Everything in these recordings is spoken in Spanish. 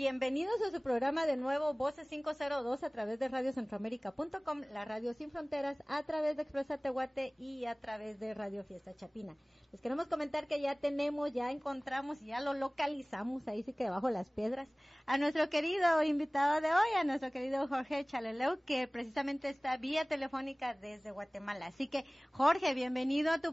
bienvenidos a su programa de nuevo Voces 502 a través de radiocentroamérica.com, la radio sin fronteras, a través de Expresa Tehuate y a través de Radio Fiesta Chapina. Les queremos comentar que ya tenemos, ya encontramos, ya lo localizamos, ahí sí que debajo de las piedras, a nuestro querido invitado de hoy, a nuestro querido Jorge Chaleleu, que precisamente está vía telefónica desde Guatemala. Así que, Jorge, bienvenido a tu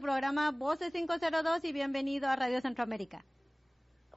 programa Voces 502 y bienvenido a Radio Centroamérica.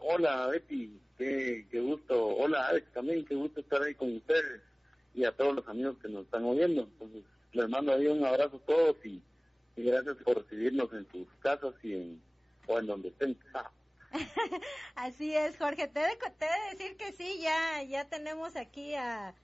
Hola, Betty, qué, gusto. Hola, Alex, también, qué gusto estar ahí con ustedes y a todos los amigos que nos están oyendo. Entonces, les mando ahí un abrazo a todos y, gracias por recibirnos en sus casas y en, o en donde estén. Así es, Jorge. Te he, de, decir que sí, ya, ya tenemos aquí a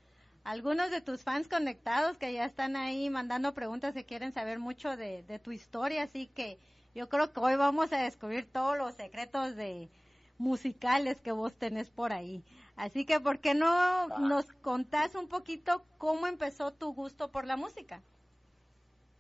algunos de tus fans conectados que ya están ahí mandando preguntas que quieren saber mucho de, de tu historia, así que yo creo que hoy vamos a descubrir todos los secretos de, musicales que vos tenés por ahí. Así que, ¿por qué no ah. nos contás un poquito cómo empezó tu gusto por la música?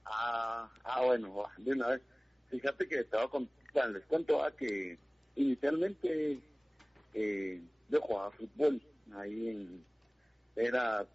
Ah, ah bueno, de una vez. Fíjate que estaba con, les cuento a que inicialmente eh, yo jugaba fútbol ahí en, era,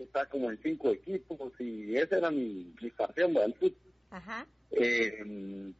estaba como en cinco equipos y esa era mi, mi pasión, el fútbol. Ajá. Eh,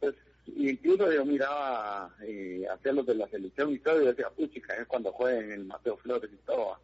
pues incluso yo miraba eh, hacia los de la selección y todo, y decía, puchica, es cuando jueguen el Mateo Flores y todo.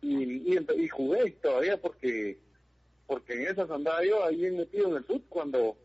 Y, y, jugué todavía porque porque en esas andaba yo ahí metido en el sud cuando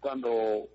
cuando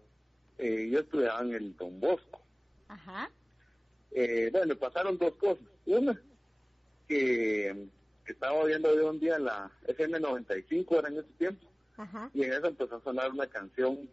eh, yo estudiaba en el Don Bosco. Ajá. Eh, bueno, pasaron dos cosas. Una, que, estaba viendo de un día la FM95, era en ese tiempo, Ajá. y en eso empezó a sonar una canción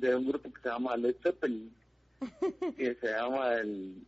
de un grupo que se llama Led Zeppelin, que se llama el,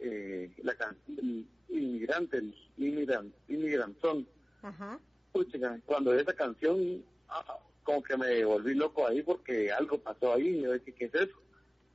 eh, la canción Inmigrante, el Inmigrant, Inmigrant Song. Ajá. cuando esa canción, ah, como que me volví loco ahí porque algo pasó ahí, y yo dije, ¿qué es eso?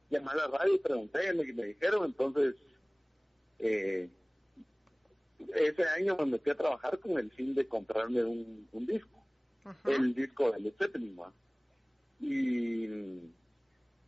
Llamé a la radio y pregunté, me, me dijeron, entonces, eh, ese año me metí a trabajar con el fin de comprarme un, un disco, el disco de Led Zeppelin, y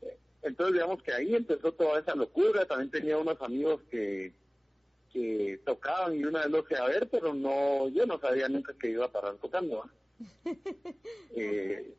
eh, entonces digamos que ahí empezó toda esa locura, también tenía unos amigos que, que tocaban y una vez lo fui a ver, pero no, yo no sabía nunca que iba a parar tocando. eh,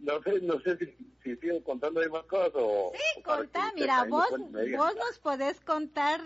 no sé, no sé si, si sigo contando ahí más cosas o... Sí, contá, mira, vos, vos nos podés contar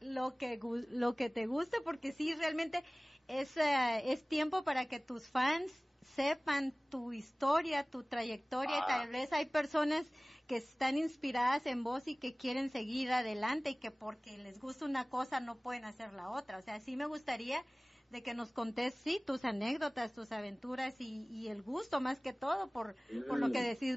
lo que, lo que te guste, porque sí, realmente es, eh, es tiempo para que tus fans sepan tu historia, tu trayectoria, y tal ah. vez hay personas que están inspiradas en vos y que quieren seguir adelante y que porque les gusta una cosa no pueden hacer la otra. O sea, sí me gustaría de que nos contés, sí, tus anécdotas, tus aventuras y, el gusto más que todo por, por lo que mm. decís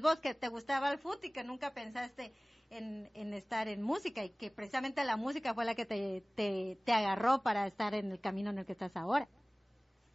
vos, que te gustaba el fútbol y que nunca pensaste en, en, estar en música y que precisamente la música fue la que te, te, te agarró para estar en el camino en el que estás ahora.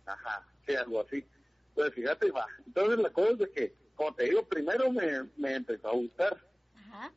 Ajá, sí, algo así. Pues fíjate, va. Entonces la cosa es de que, como te digo, primero me, me empezó a gustar,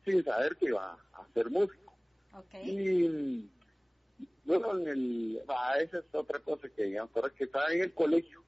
sin saber que iba a ser músico. Okay. Y bueno, en el, va, esa es otra cosa que digamos, que estaba en el colegio.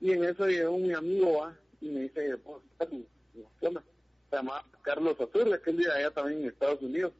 Y en eso llegó mi amigo, va, y me dice, pues, ¿qué Se llama Carlos Azur, aquel día allá también en Estados Unidos.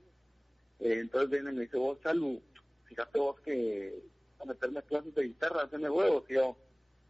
Eh, entonces viene y me dice, vos, Salud, fíjate vos que a meterme a clases de guitarra, hacerme huevos. Y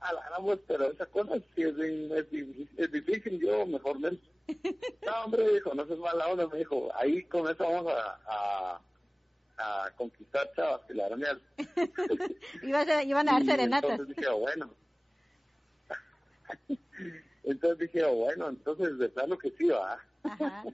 a pero esa cosa sí es, es, difícil, yo mejor menos. No, hombre, dijo, no seas mala onda, me dijo, ahí con eso vamos a, a, conquistar chavas que la arañar. iban a dar serenatas. Entonces dije, oh, bueno. entonces dije, oh, bueno, entonces de plano que sí va.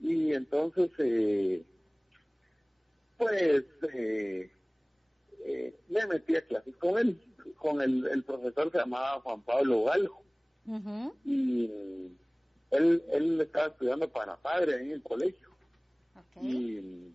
y entonces, eh, pues, eh, eh, me metí a clases con él con el, el profesor se llamaba Juan Pablo Galgo. Y él, él estaba estudiando para padre en el colegio. Y,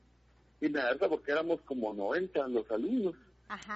y me da porque éramos como 90 los alumnos.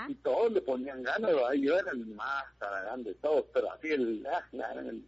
Y todos le ponían ganas, yo era el más grande de todos, pero así el, ah, el,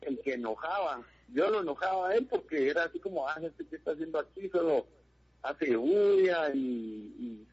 el que enojaba. Yo lo enojaba a él porque era así como, ah, este que está haciendo aquí solo hace bulla y, y,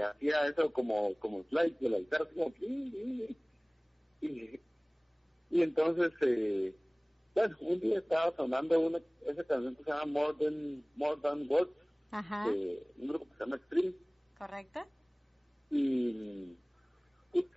hacía eso como como slide de la guitarra, como y, y, y entonces eh, bueno, un día estaba sonando una esa canción que se llama More Than, More Than Words Ajá. un grupo que se llama Extreme. Correcto. Y,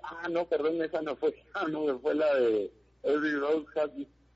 ah, no, perdón, esa no fue, ah, no, fue la de Every Rose Has,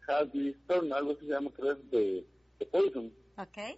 has Storm, algo así se llama, creo, de, de Poison. Ok.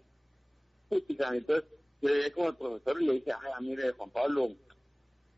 entonces yo llegué con el profesor y le dije, ay, mire, Juan Pablo,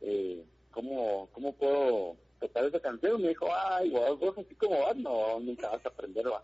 eh, ¿cómo, ¿cómo puedo tocar esa canción? Y me dijo, ay, vos, vos así como vas, no, nunca vas a aprender, va.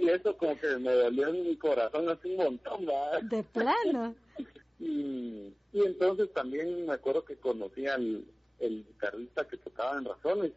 Y eso como que me dolió en mi corazón así un montón, va. De plano. y, y entonces también me acuerdo que conocí al el guitarrista que tocaba en Razones.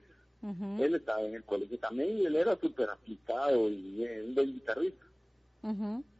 Él estaba en el colegio también y él era súper aplicado y un buen guitarrista.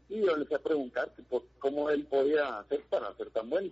Y yo le fui a preguntar cómo él podía hacer para ser tan bueno.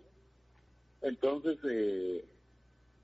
Entonces eh,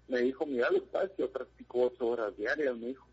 me dijo, mira, lo que pasa yo practico ocho horas diarias, me dijo.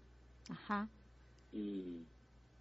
Ajá. Y,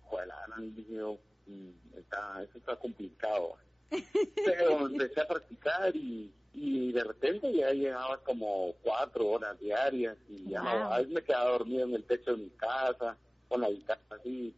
joder, dije yo, mm, está, eso está complicado. Pero empecé a practicar y, y de repente ya llegaba como cuatro horas diarias y ya a veces me quedaba dormido en el techo de mi casa, con la guitarra así.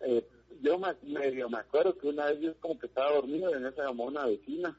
Eh, yo me, medio me acuerdo que una vez yo como que estaba dormido en esa llamó una vecina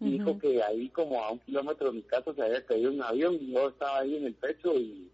y dijo que ahí como a un kilómetro de mi casa se había caído un avión y yo estaba ahí en el techo y,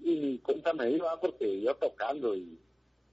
y mi cuenta me iba porque iba tocando y,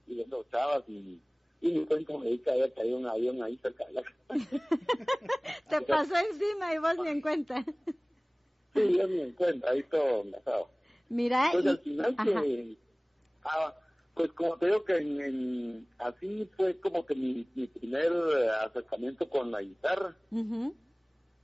y viendo chavas y, y mi cuenta me dijo que había caído un avión ahí cerca de la casa. Te pasó encima y vos ni en cuenta. sí, yo ni en cuenta, ahí todo enlazado. Mira, pues al final que... Ah, pues como te digo que en, así fue como que mi, mi primer acercamiento con la guitarra.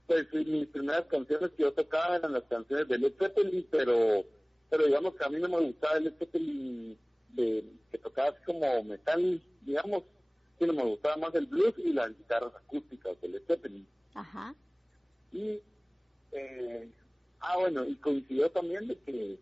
Pues mis primeras canciones que yo tocaba eran las canciones de Led Zeppelin, pero, pero digamos que a mí no me gustaba el Led Zeppelin de, que tocaba así como metal, digamos, sino me gustaba más el blues y las guitarras acústicas de Led Zeppelin. Ajá. Y, eh, ah bueno, y coincidió también de que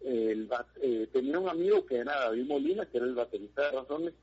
el, eh, tenía un amigo que era David Molina, que era el baterista de Razones,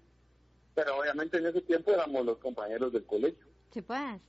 pero obviamente en ese tiempo éramos los compañeros del colegio. Sí, pues.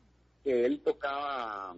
Que él tocaba,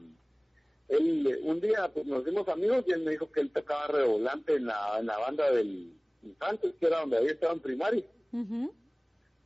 él un día pues nos dimos amigos y él me dijo que él tocaba revolante en la, en la banda del Infantes, que era donde había estado en primaria.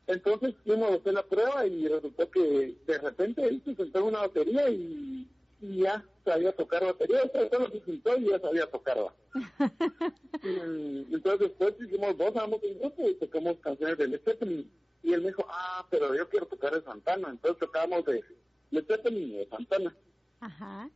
Entonces fuimos a hacer la prueba y resultó que de repente él se sentó en una batería y y ya sabía tocar batería, solo se sentó y ya sabía tocar. entonces después hicimos dos, ambos en grupo y tocamos canciones de Led Zeppelin. Y él me dijo, ah, pero yo quiero tocar de Santana. Entonces tocábamos de Led Zeppelin y de Santana. Ajá.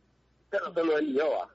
Pero solo él y yo, ¿va?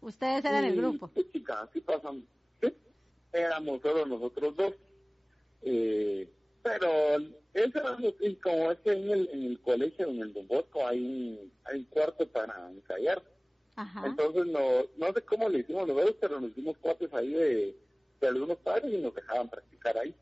¿Ustedes eran el grupo? Sí, chicas, así pasan. ¿sí? Éramos solo nosotros dos. Eh, pero eso y como es que en el, en el colegio, en el Don Bosco, hay un, hay un cuarto para ensayar. Entonces, no, no sé cómo le hicimos los dos, pero nos hicimos cuates ahí de, de algunos padres y nos dejaban practicar ahí.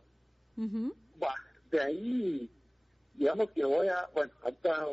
de ahí, digamos que voy a, bueno, hasta,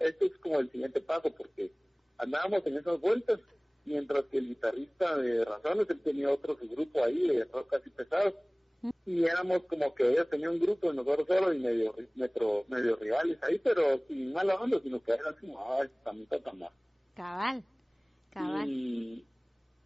esto es como el siguiente paso, porque andábamos en esas vueltas, mientras que el guitarrista de Razones, él tenía otro su grupo ahí de rock casi pesado y éramos como que ellos tenían un grupo de nosotros solo y medio, metro, medio rivales ahí, pero sin mala onda, sino que eran como, ah, también toca más. Cabal, cabal. Y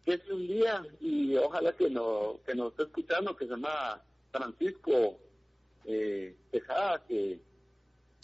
es un día, y ojalá que, no, que nos esté escuchando, que se llama Francisco eh, Tejada, que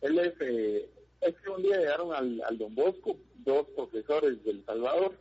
él es, eh, es que un día llegaron al, al Don Bosco, dos profesores del Salvador,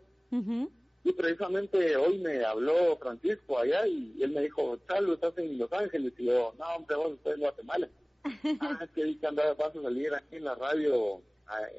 y precisamente hoy me habló Francisco allá y él me dijo, Charlo, estás en Los Ángeles. Y yo, no, hombre, vos estás en Guatemala. ah, es que que andaba, vas a salir aquí en la radio,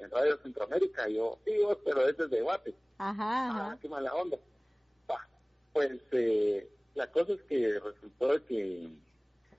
en Radio Centroamérica. Y yo, sí, vos, pero este es de Guate. Ajá, Ah, qué mala onda. pues eh, la cosa es que resultó que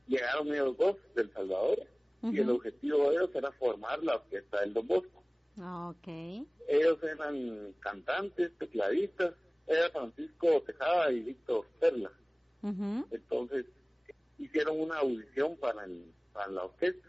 llegaron ellos dos del Salvador y el objetivo de ellos era formar la orquesta del Don Bosco. Ah, okay. Ellos eran cantantes, tecladistas, era Francisco Tejada y Víctor Perla. Entonces hicieron una audición para, el, para la orquesta.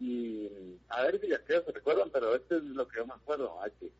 Y a ver si ya se recuerdan, pero este es lo que yo me acuerdo. Que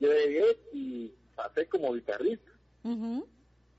yo llegué y pasé como guitarrista.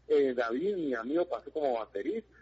eh, David, mi amigo, pasó como baterista.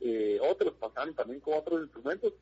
Eh, otros pasaron también con otros instrumentos.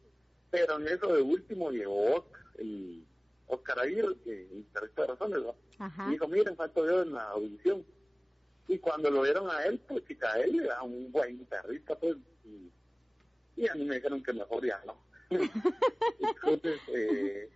Pero en eso de último llegó el Oscar Aguirre, que de razones, y dijo, miren, falto yo en la audición. Y cuando lo vieron a él, pues chica, él era un buen guitarrista, pues, y, a mí me dijeron que mejor ya no. entonces, eh,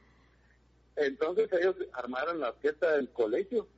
entonces ellos armaron la fiesta del colegio.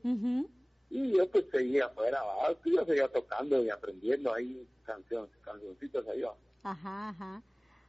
Y yo pues seguía afuera, yo seguía tocando y aprendiendo ahí canciones, cancioncitas ahí. Ajá, ajá.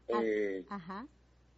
Eh, ajá.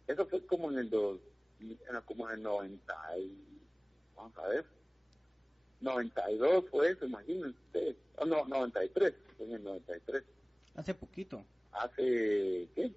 Eso fue como en el dos, como en el 90 y, vamos a ver, 92 fue eso, imagínense. Oh, no, 93, fue en el 93. Hace poquito. Hace, ¿qué?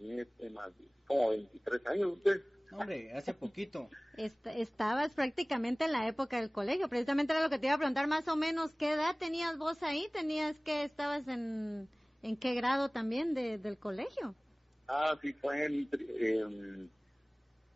Este, más, como 23 años usted. Hombre, hace poquito. estabas prácticamente en la época del colegio. Precisamente era lo que te iba a preguntar, más o menos, ¿qué edad tenías vos ahí? ¿Tenías que estabas en, en qué grado también de, del colegio? Ah, sí, fue en,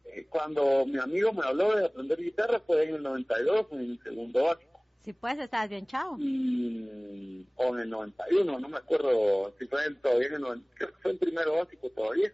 eh, cuando mi amigo me habló de aprender guitarra fue en el 92, en el segundo básico. Sí, pues, estabas bien chavo. Y, o en el 91, no me acuerdo si fue en, todavía en el, creo que fue en primero básico todavía.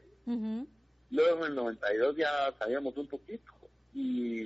Luego en el 92 ya sabíamos un poquito. Y,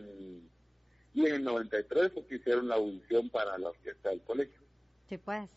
y en el 93 pues, hicieron la audición para la orquesta del colegio. Sí, pues.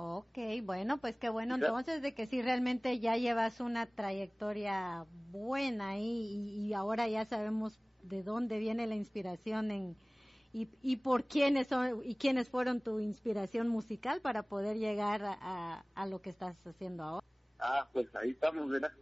Ok, bueno, pues qué bueno entonces de que sí realmente ya llevas una trayectoria buena ahí y, ahora ya sabemos de dónde viene la inspiración en, y, y por quiénes son y quiénes fueron tu inspiración musical para poder llegar a, a, lo que estás haciendo ahora. Ah, pues ahí estamos, ¿verdad?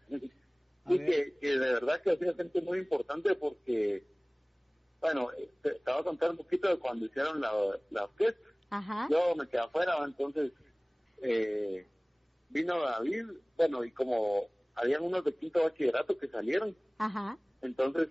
y que, de verdad que ha sido gente muy importante porque, bueno, te, te, voy a contar un poquito de cuando hicieron la, la orquesta. Ajá. Yo me quedé afuera, entonces eh, vino David, bueno, y como habían unos de quinto bachillerato que salieron, Ajá. entonces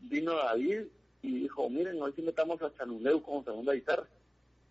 vino David y dijo, miren, hoy sí metamos a Chanuleu como segunda guitarra.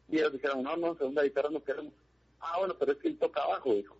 Y ellos dijeron, no, no, segunda guitarra no queremos. Ah, bueno, pero es que él toca abajo, dijo.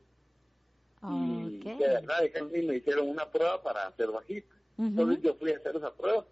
Y de verdad, y me hicieron una prueba para hacer bajista. Entonces yo fui a hacer esa prueba.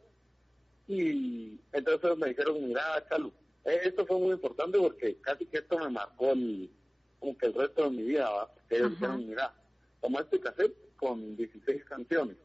Y entonces me dijeron, mira, Chalu, eh, esto fue muy importante porque casi que esto me marcó el, como que el resto de mi vida, ¿va? que ellos dijeron, mira, toma este cassette con 16 canciones,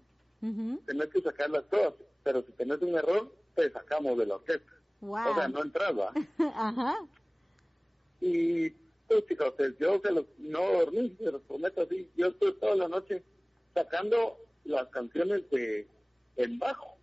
tenés que sacarlas todas, pero si tenés un error, te sacamos de la orquesta. O sea, no entras, ¿va? Ajá. Y pues chicos, yo se los, no dormí, se los prometo así, yo estoy toda la noche sacando las canciones de en bajo.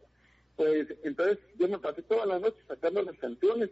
Pues entonces yo me pasé toda la noche sacando las canciones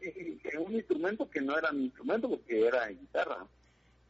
en un instrumento que no era mi instrumento porque era guitarra.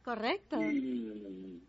Correcto. Y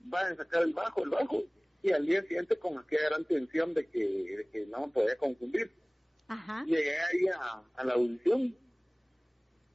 van a sacar el bajo, el bajo, y al día siguiente con aquella gran tensión de que, que no me podía confundir. Ajá. Llegué ahí a, la audición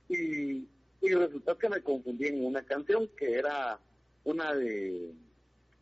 y, y resultó que me confundí en una canción que era una de,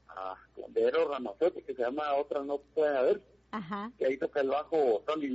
ah, de Eero Ramazotti que se llama Otra No Puede Haber, Ajá. que ahí toca el bajo Tony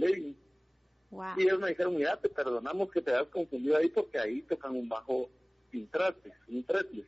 Levin. Y ellos me dijeron, mira, te perdonamos que te hayas confundido ahí porque ahí tocan un bajo sin trates, sin tretes.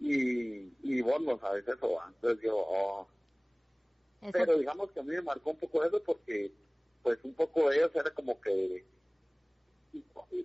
Y, y vos no sabes eso, entonces yo, oh. Pero digamos que a mí me marcó un poco eso porque, pues un poco ellos era como que,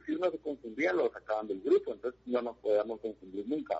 si uno se confundía, lo sacaban del grupo, entonces no nos podíamos confundir nunca.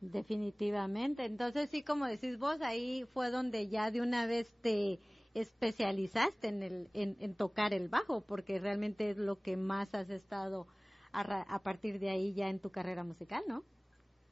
Definitivamente, entonces sí, como decís vos, ahí fue donde ya de una vez te especializaste en, el, en, tocar el bajo, porque realmente es lo que más has estado a, partir de ahí ya en tu carrera musical, ¿no?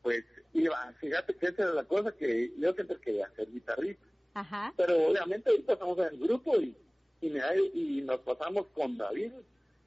Pues, Iba, fíjate que esa es la cosa que yo siempre quería ser guitarrista. Ajá. Pero obviamente ahorita estamos en el grupo y, y, me, y nos pasamos con David.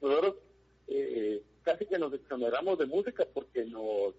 Nosotros eh, casi que nos exoneramos de música porque nos,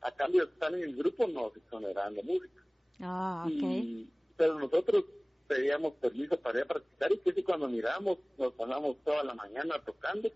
a cambio de estar en el grupo, nos exoneran de música. Ah, ok. pero nosotros pedíamos permiso para ir a practicar y que si cuando miramos nos pasamos toda la mañana tocando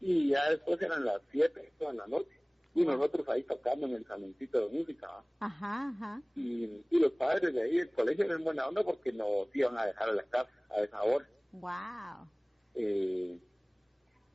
y ya después eran las 7 de la noche y nosotros ahí tocando en el saloncito de música. Ajá, ajá. Y, y, los padres de ahí del colegio eran buena onda porque nos iban a dejar a la casa a esa hora. Wow. Eh,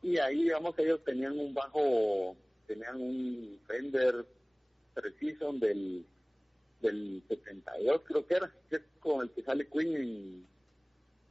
y ahí, digamos, ellos tenían un bajo, tenían un Fender Precision del del 72 creo que era, que es con el que sale Queen en,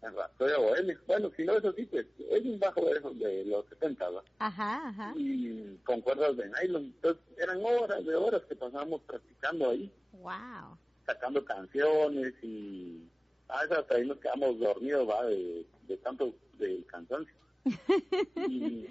en Bohemia. Bueno, si no es así, pues es un bajo de esos de los 70, ¿verdad? Ajá, ajá. Y con cuerdas de nylon. Entonces eran horas de horas que pasábamos practicando ahí. Wow. Sacando canciones y a veces hasta ahí nos quedamos dormidos, va, de, de tanto del cansancio. y,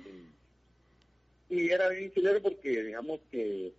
y era bien chileno porque digamos que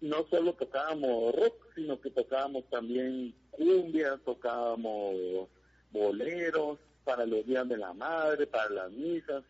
no solo tocábamos rock, sino que tocábamos también cumbias, tocábamos boleros para los días de la madre, para las misas,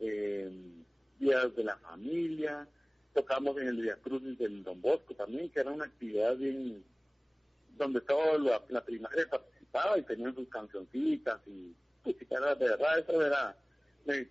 eh, días de la familia, tocamos en el Día Cruz del Don Bosco también, que era una actividad bien donde toda la, primaria participaba y tenían sus cancioncitas y pues de verdad eso era me,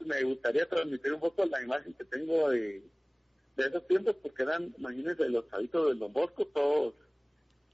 me gustaría transmitir un poco la imagen que tengo de de esos tiempos porque eran, imagínense, los chavitos del Don Bosco todos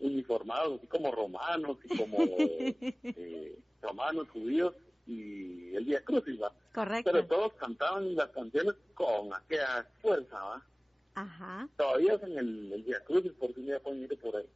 uniformados, así como romanos y como eh, romanos, judíos y el Día Cruz, ¿va? Correcto. Pero todos cantaban las canciones con aquella fuerza, ¿va? Ajá. Todavía es en el, el Día Cruz, por si me ir por ahí.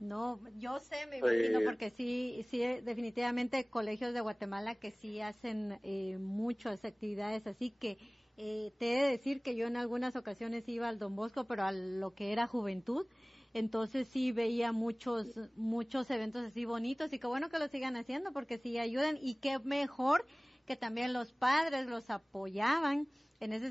No, yo sé, me imagino, pues porque sí, sí, definitivamente colegios de Guatemala que sí hacen eh, muchas actividades así que eh, te he de decir que yo en algunas ocasiones iba al Don Bosco, pero a lo que era juventud. Entonces sí veía muchos, muchos eventos así bonitos y qué bueno que lo sigan haciendo porque sí ayudan y qué mejor que también los padres los apoyaban en ese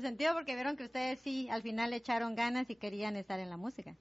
sentido porque vieron que ustedes sí al final echaron ganas y querían estar en la música.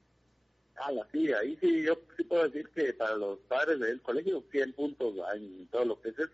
Ah, sí, ahí sí, yo sí puedo decir que para los padres del colegio 100 puntos en todo lo que es eso.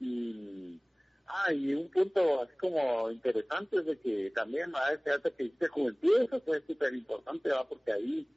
Y Ah, y un punto así como interesante es de que también a este arte que dice juventud, eso fue súper importante, ¿va? porque ahí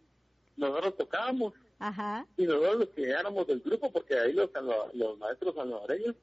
nosotros tocábamos Ajá. y nosotros los que éramos del grupo, porque ahí los, los maestros salvadoreños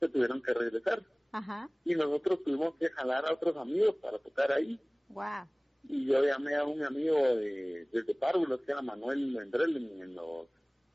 se tuvieron que regresar. Ajá. Y nosotros tuvimos que jalar a otros amigos para tocar ahí. Wow. Y yo llamé a un amigo de, desde Párvulos, que era Manuel Mendrel, en, los,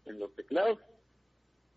en los teclados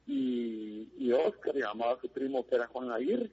y, y Oscar llamaba a su primo que era Juan Aguirre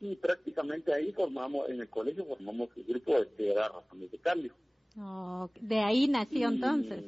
y prácticamente ahí formamos, en el colegio formamos el grupo de que era Razones de Cambio. Oh, de ahí nació entonces.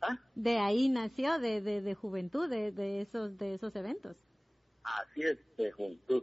¿ah? De ahí nació, de, de, de juventud, de, de, esos de esos eventos. Así es, de juventud.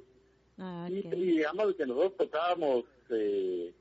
Ah, y, digamos que nosotros tocábamos eh,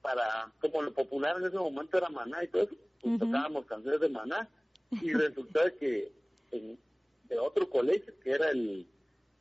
para, como lo popular en ese momento era Maná y todo eso, pues tocábamos canciones de Maná y resultó que de otro colegio, que era el,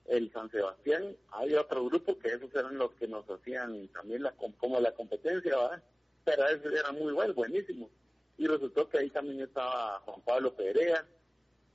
el San Sebastián, hay otro grupo que esos eran los que nos hacían también la, como la competencia, ¿verdad? Pero ese era muy bueno, buenísimo. Y resultó que ahí también estaba Juan Pablo Perea,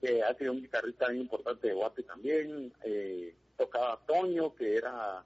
que ha sido un guitarrista bien importante de Guate también, eh, tocaba Toño, que era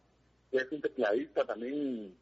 que es un tecladista también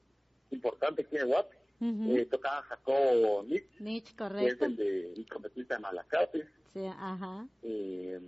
importante aquí en Guate, eh, tocaba Jacobo Nietzsche, correcto. que es el de el trompetista de Malacate. Sí, ajá. Eh,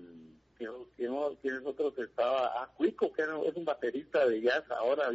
¿Quiénes otros estaba? Ah, Cuico, que es un baterista de jazz ahora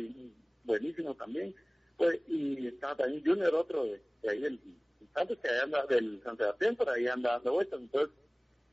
buenísimo también. Pues, y estaba también Junior, otro de, ahí del que ahí anda del San Sebastián, pero ahí anda dando vueltas. Entonces,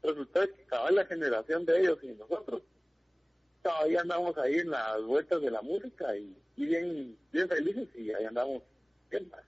resulta que acaba la generación de ellos y nosotros todavía andamos ahí en las vueltas de la música y, bien, bien felices y ahí andamos bien más.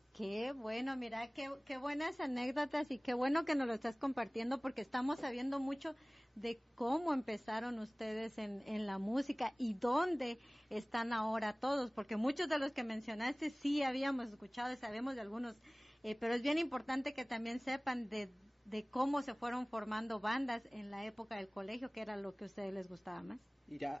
Qué bueno, mira, qué, buenas anécdotas y qué bueno que nos lo estás compartiendo porque estamos sabiendo mucho de cómo empezaron ustedes en, en la música y dónde están ahora todos, porque muchos de los que mencionaste sí habíamos escuchado y sabemos de algunos, eh, pero es bien importante que también sepan de, de cómo se fueron formando bandas en la época del colegio, que era lo que a ustedes les gustaba más. Y ya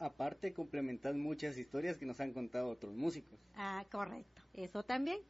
aparte complementar muchas historias que nos han contado otros músicos. Ah, correcto. Eso también.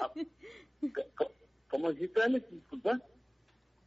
Ah, ¿Cómo dijiste, Alex? Disculpa.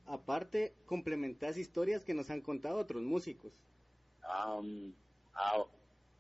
Aparte, complementas historias que nos han contado otros músicos. Um,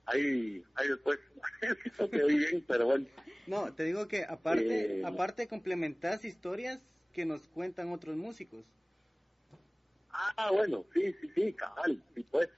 ahí, ahí después. bien, pero bueno. No, te digo que aparte, eh, aparte complementas historias que nos cuentan otros músicos. Ah, bueno, sí, sí, sí, cabal, sí, pues.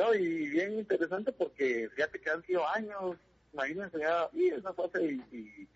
No, y bien interesante porque fíjate que han sido años, imagínense ya, y esa fue hace y,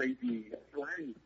años.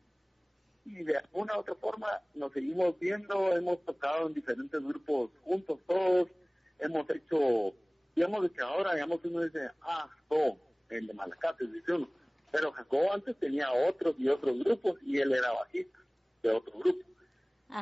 Y de alguna u otra forma nos seguimos viendo, hemos tocado en diferentes grupos juntos todos, hemos hecho, digamos que ahora, digamos, uno dice, ah, no, el de Malacate, dice uno. Pero Jacobo antes tenía otros y otros grupos y él era bajista de otro grupo.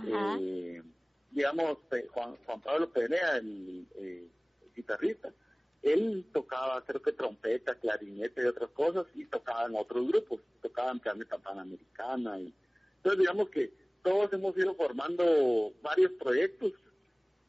Eh, digamos, eh, Juan, Juan Pablo Perea, el, eh, guitarrista. Él tocaba, creo que trompeta, clarinete y otras cosas, y tocaba en otros grupos, tocaba en Planeta Panamericana. Y, entonces, digamos que todos hemos ido formando varios proyectos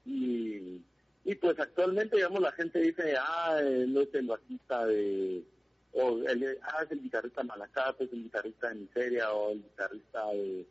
y, y pues actualmente, digamos, la gente dice, ah, él es el bajista de, o el, ah, es el guitarrista Malacato, es el guitarrista de Miseria o el guitarrista de,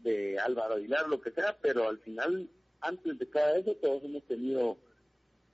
de Álvaro Aguilar, lo que sea, pero al final, antes de cada eso, todos hemos tenido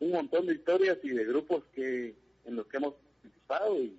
un montón de historias y de grupos que en los que hemos participado y,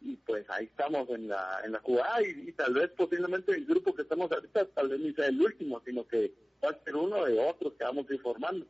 y pues ahí estamos en la en la jugada y, tal vez posiblemente el grupo que estamos ahorita tal vez ni sea el último, sino que va a ser uno de otros que vamos a ir formando.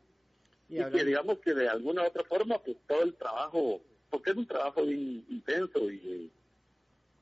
Y, que digamos que de alguna u otra forma pues todo el trabajo, porque es un trabajo bien intenso y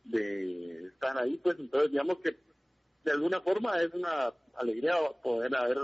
de, estar ahí, pues entonces digamos que de alguna forma es una alegría poder haber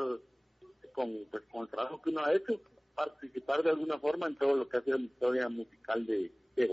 con, pues, con el trabajo que uno ha hecho participar de alguna forma en todo lo que ha sido la historia musical de, de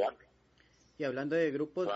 Y hablando de grupos,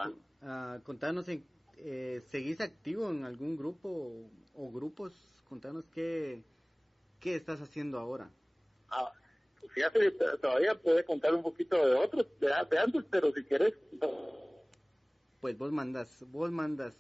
uh, contanos, eh, ¿seguís activo en algún grupo o, grupos? Contanos qué, qué estás haciendo ahora. Ah, fíjate, todavía puede contar un poquito de otros, de, antes, pero si quieres... Pues vos mandas, vos mandas.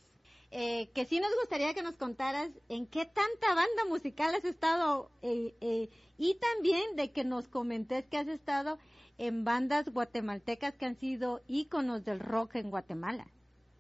Eh, que sí nos gustaría que nos contaras en qué tanta banda musical has estado eh, eh, y también de que nos comentes que has estado en bandas guatemaltecas que han sido íconos del rock en Guatemala.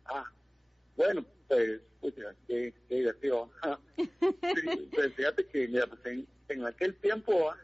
Ah, bueno, pues, pues qué, qué divertido. pues fíjate que mira, pues en, aquel tiempo ah,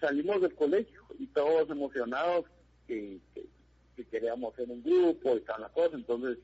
salimos del colegio y todos emocionados que, que, queríamos hacer un grupo y tal la cosa, entonces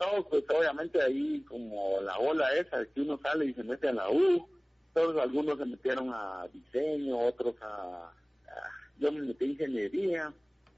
todos pues obviamente ahí como la ola esa que uno sale y se mete a la U, todos algunos se metieron a diseño, otros a, yo me metí a ingeniería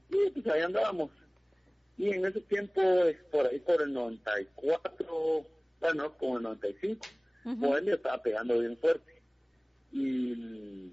y pues ahí andábamos. Y en ese tiempo, por ahí por el 94, bueno, como el 95, uh estaba pegando bien fuerte. Y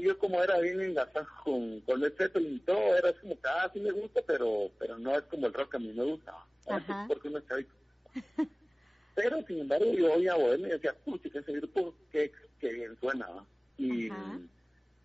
yo como era bien engasado con, con el Zeppelin y todo, era como que, ah, sí me gusta, pero pero no es como el rock que a mí me Porque uno está pero sin embargo yo oía Bohemia y decía, pucha, ese grupo que, que bien suena. Y,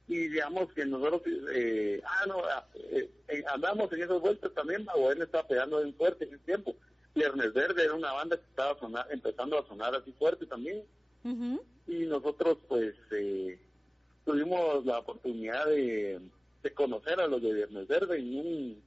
y digamos que nosotros, eh, ah, no, ah, eh, eh, andamos en esas vueltas también, la Bohemia estaba pegando bien fuerte en ese tiempo. Viernes Verde era una banda que estaba sonar, empezando a sonar así fuerte también. Y nosotros pues eh, tuvimos la oportunidad de, de conocer a los de Viernes Verde en un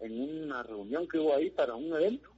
en una reunión que hubo ahí para un evento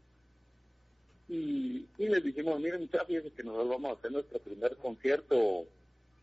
y, y les dijimos, miren muchachos, que nosotros vamos a hacer nuestro primer concierto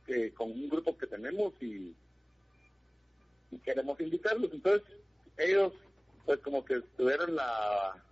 que, con un grupo que tenemos y, queremos invitarlos. Entonces ellos pues como que tuvieron la,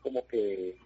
como que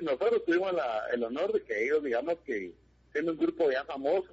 nosotros tuvimos la, el honor de que ellos digamos que siendo un grupo ya famoso,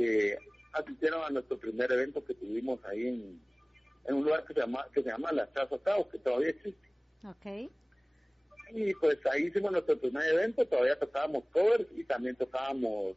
eh, asistieron a nuestro primer evento que tuvimos ahí en, en un lugar que se llama, que se llama La Chaza Tao, que todavía existe. Okay y pues ahí hicimos nuestro primer evento, todavía tocábamos covers y también tocábamos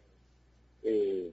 eh,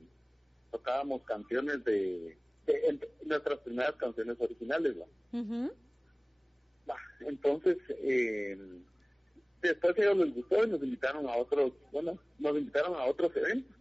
tocábamos canciones de, nuestras primeras canciones originales. entonces, eh, después ellos les gustó y nos invitaron a otros, bueno, nos invitaron a otros eventos.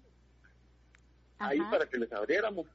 Ahí para que les abriéramos.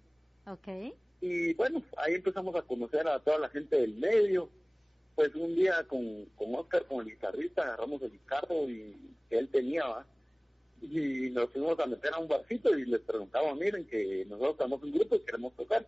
Okay. Y bueno, ahí empezamos a conocer a toda la gente del medio pues un día con, con Oscar, con el guitarrista, agarramos el carro y, que él tenía, y nos fuimos a meter a un barcito y les preguntamos, miren, que nosotros estamos un grupo y queremos tocar.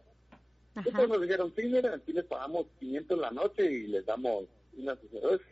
Entonces nos dijeron, sí, miren, aquí les pagamos 500 la noche y les damos unas cervezas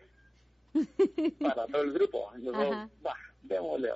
para todo el grupo. Y nosotros, va, démosle.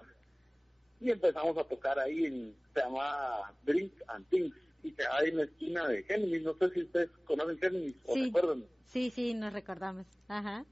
Y empezamos a tocar ahí en, se llama Drink and Things, que hay en la esquina de Géminis. No sé si ustedes conocen Géminis o recuerdan. Sí, sí, nos recordamos. Ajá.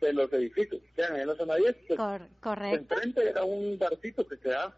De, los edificios que quedan en la zona 10. Pues, correcto. Enfrente era un barcito que quedaba.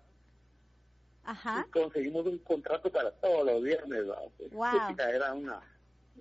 Ajá. Y conseguimos un contrato para todos los viernes. Wow. Era una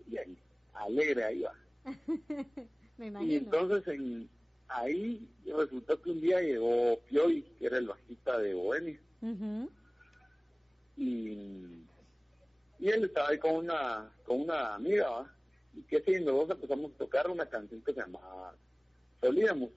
bien, alegre ahí va. Me imagino. Y entonces en, ahí resultó que un día llegó Pioy, que era el bajista de Bohemia. Y y él estaba ahí con una con una amiga ¿va? y que si nosotros empezamos a tocar una canción que se llamaba Solíamos,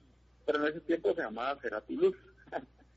pero en ese tiempo se llamaba Serati Luz.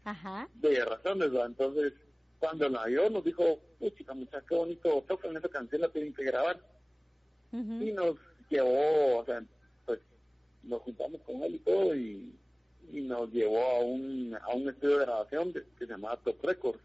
Ajá. De razones, ¿va? Entonces, cuando la vio, nos dijo, uy, chica, muchacha, qué bonito tocan esa canción, la tienen que grabar. Y nos llevó, o sea, pues nos juntamos con él y todo, y, y nos llevó a un, a un estudio de grabación que se llamaba Top Records.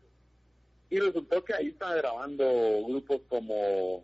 Y resultó que ahí estaba grabando grupos como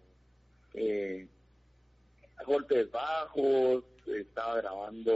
eh, golpes bajos, estaba grabando,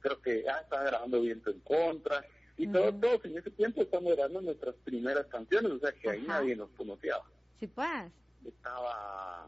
creo que ya estaba grabando Viento en Contra, y todos, todos en ese tiempo estamos grabando nuestras primeras canciones, o sea que ahí nadie nos conocía. Sí, pues. Estaba,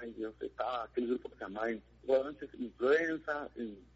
ay Dios, estaba aquel grupo que se llamaba Influenza,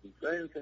Influenza.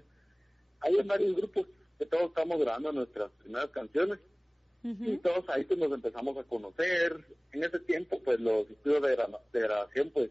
Hay varios grupos que todos estamos grabando nuestras primeras canciones y todos ahí pues nos empezamos a conocer. En ese tiempo pues los estudios de, de grabación pues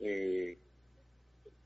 eh,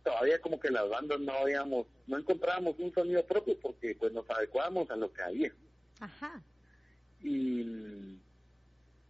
todavía como que las bandas no habíamos, no encontrábamos un sonido propio porque pues nos adecuábamos a lo que había. Ajá. Y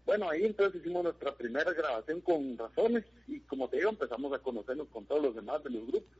bueno, ahí entonces hicimos nuestra primera grabación con Razones y como te digo empezamos a conocernos con todos los demás de los grupos.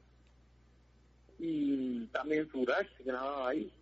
Y también Suraj grababa ahí,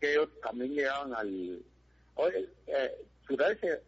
que ellos también llegaban al... Oye, eh,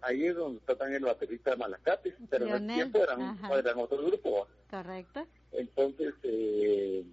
ahí es donde está también el baterista de Malacates, pero en ese tiempo eran, eran otro grupo. Correcto. Entonces, eh,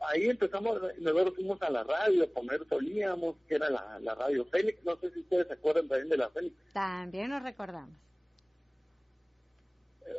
ahí empezamos, nosotros fuimos a la radio a poner, solíamos, que era la, la radio Félix, no sé si ustedes se acuerdan también de la Félix. También nos recordamos.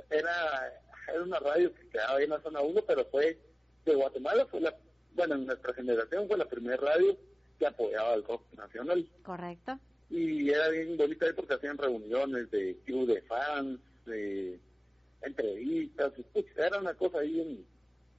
Era, era una radio que quedaba ahí en la zona 1, pero fue de Guatemala, fue la, bueno, en nuestra generación fue la primera radio que apoyaba al rock nacional. Correcto. Y era bien bonita porque hacían reuniones de club de fans, de entrevistas, era una cosa ahí en,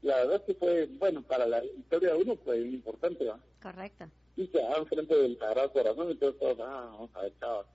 la verdad que fue, bueno, para la historia de uno fue importante, ¿va? Correcto. Y quedaban frente del Sagrado Corazón y todos, ah, vamos a ver, chavos.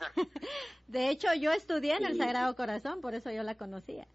De hecho, yo estudié en el Sagrado Corazón, por eso yo la conocía.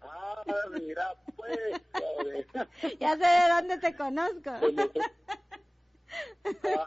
Ah, mira, pues. ya sé de dónde te conozco. Ah,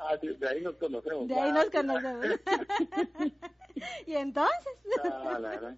ah, de ahí nos conocemos. De ahí nos conocemos. y entonces. Ah,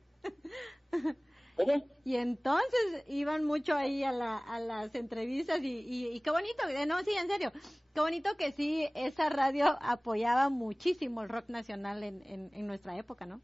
¿Cómo? Y entonces iban mucho ahí a, la, a las entrevistas y, y, qué bonito, eh, no, sí, en serio, qué bonito que sí, esa radio apoyaba muchísimo el rock nacional en, en, nuestra época, ¿no?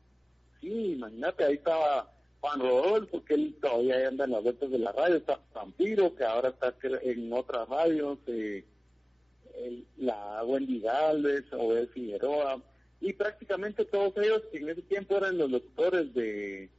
Sí, imagínate, ahí estaba Juan Rodolfo, que él todavía anda en las vueltas de la radio, está Vampiro, que ahora está en otras radios, eh, la Wendy Galvez, Obed Figueroa, y prácticamente todos ellos que en ese tiempo eran los doctores de,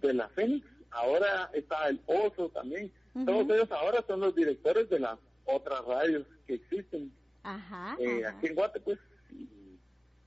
de la Fénix, ahora está el Oso también, todos ellos ahora son los directores de las otras radios que existen. Ajá, eh, Aquí en Guate, pues,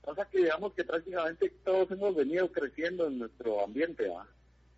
o sea que digamos que prácticamente todos hemos venido creciendo en nuestro ambiente, ¿va?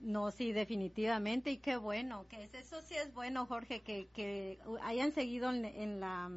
No, sí, definitivamente, y qué bueno, que eso sí es bueno, Jorge, que, que hayan seguido en la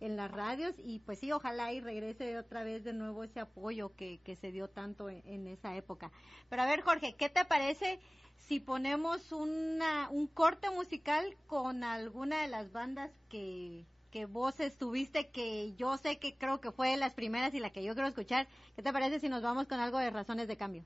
en las radios y pues sí, ojalá y regrese otra vez de nuevo ese apoyo que, que se dio tanto en, esa época. Pero a ver, Jorge, ¿qué te parece si ponemos una, un corte musical con alguna de las bandas que, que vos estuviste, que yo sé que creo que fue las primeras y la que yo quiero escuchar? ¿Qué te parece si nos vamos con algo de razones de cambio?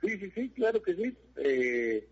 Sí, sí, sí, claro que sí. Eh,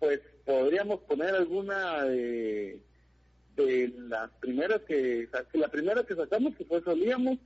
pues podríamos poner alguna... de de las primeras que, la primera que sacamos que fue Solíamos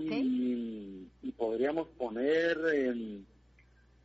y, podríamos poner en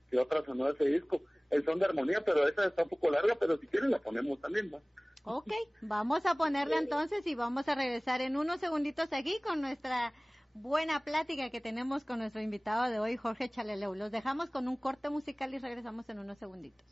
que otra sonó ese disco el son de armonía pero esa está un poco larga pero si quieren la ponemos también ¿va? Ok, vamos a ponerla entonces y vamos a regresar en unos segunditos aquí con nuestra buena plática que tenemos con nuestro invitado de hoy, Jorge Chaleleu. Los dejamos con un corte musical y regresamos en unos segunditos.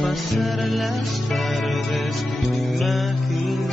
Pasar las tardes imaginando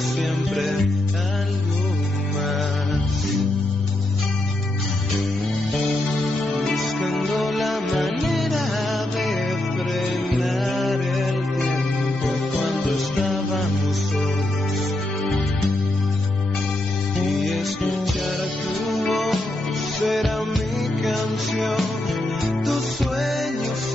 siempre algo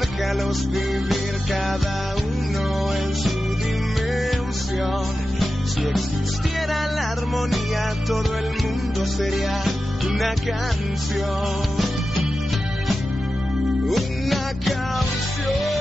Déjalos vivir cada uno en su dimensión. Si existiera la armonía, todo el mundo sería una canción. Una canción.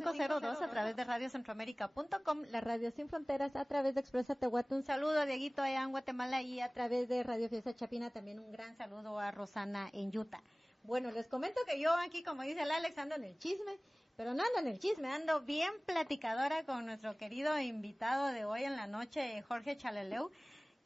502 a través de radiocentroamérica.com, la radio sin fronteras a través de Expresa Tehuate. Un saludo a Dieguito allá en Guatemala y a través de Radio Fiesta Chapina también un gran saludo a Rosana en Utah. Bueno, les comento que yo aquí, como dice el Alex, ando en el chisme, pero no ando en el chisme, ando bien platicadora con nuestro querido invitado de hoy en la noche, Jorge Chaleleu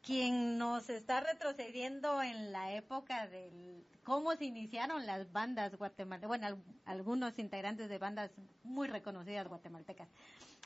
quien nos está retrocediendo en la época del cómo se iniciaron las bandas guatemaltecas, bueno, algunos integrantes de bandas muy reconocidas guatemaltecas.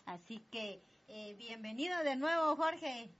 Así que eh, bienvenido de nuevo, Jorge.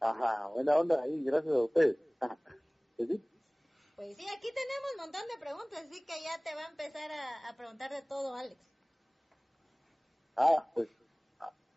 Ajá, buena onda ahí, gracias a ustedes. Pues sí, aquí tenemos un montón de preguntas, así que ya te va a empezar a, preguntar de todo, Alex. Ah, pues,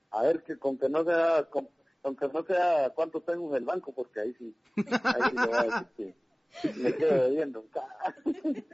a, ver, que con que no sea, aunque no sea cuánto tengo en el banco, porque ahí sí, ahí sí le voy a decir que me quedo viendo.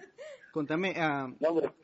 Contame, uh,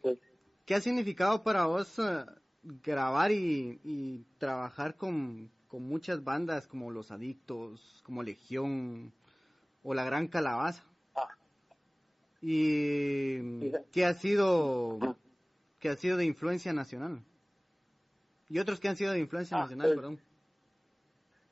pues, ¿qué ha significado para vos uh, grabar y, y trabajar con, con muchas bandas como Los Adictos, como Legión o La Gran Calabaza? Ah. ¿Y qué ha sido qué ha sido de influencia nacional? Y otros que han sido de influencia ah, nacional, pues, perdón.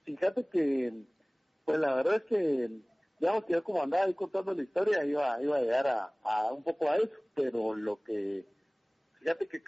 Fíjate que, pues la verdad es que, digamos que yo como andaba ahí contando la historia, iba, iba a llegar a, un poco a eso, pero lo que, fíjate que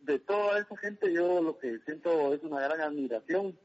de toda esa gente yo lo que siento es una gran admiración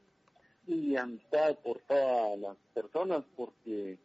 y amistad por todas las personas, porque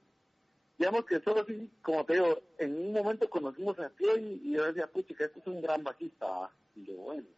digamos que solo así, como te digo, en un momento conocimos a ti y, yo decía, pucha, que este es un gran bajista, y yo, bueno,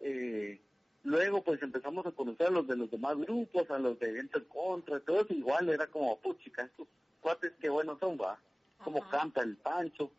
eh, Luego pues empezamos a conocer a los de los demás grupos, a los de Viento en Contra, todo eso igual era como, puchica, estos cuates qué buenos son, va. Como canta el Pancho.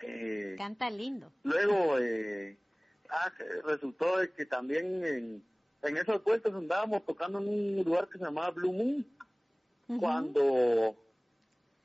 Eh, canta lindo. Luego, eh, ah, resultó de que también en, en esos puestos andábamos tocando en un lugar que se llamaba Blue Moon, cuando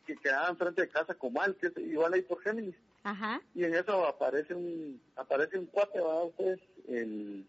que quedaba enfrente de Casa Comal, que es igual ahí por Géminis. Ajá. Y en eso aparece un aparece un cuate, va, pues, el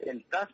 el TAS.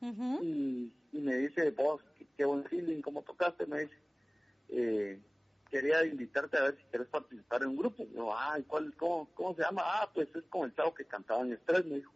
y, me dice, vos, qué, buen feeling, ¿cómo tocaste? Me dice, eh, quería invitarte a ver si quieres participar en un grupo. Y yo, ay, ¿cuál, cómo, ¿cómo se llama? Ah, pues es como el chavo que cantaba en Estrés, me dijo.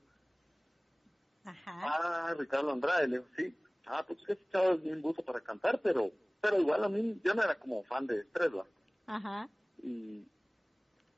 Ajá. Ah, Ricardo Andrade, le digo, sí. Ah, pues ese chavo es bien buzo para cantar, pero pero igual a mí, yo no era como fan de Estrés, ¿va? Ajá. Y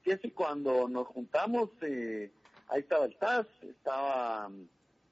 que si cuando nos juntamos, eh, ahí estaba el TAS, estaba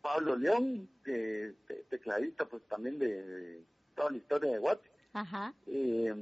Pablo León, de, tecladista pues también de, toda la historia de Watt. Ajá. Eh,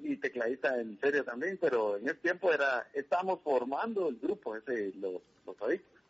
y tecladista en serio también, pero en ese tiempo era, estábamos formando el grupo ese, los, los adictos.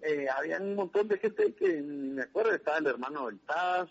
Eh, había un montón de gente que ni me acuerdo, estaba el hermano del Taz,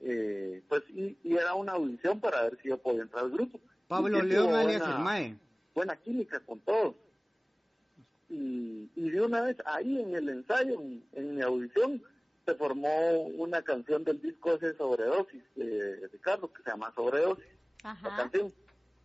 eh, pues y, era una audición para ver si yo podía entrar al grupo. Pablo León alias el Mae. Buena química con todos y, de una vez ahí en el ensayo, en, mi audición, se formó una canción del disco ese Sobredosis de Ricardo, que se llama Sobredosis, Ajá. la canción.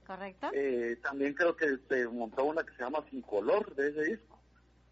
Correcto. Eh, también creo que se montó una que se llama Sin Color de ese disco.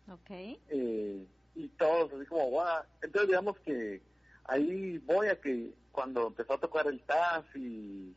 Ok. Eh, y todos así como, guau. Entonces digamos que ahí voy a que cuando empezó a tocar el Taz y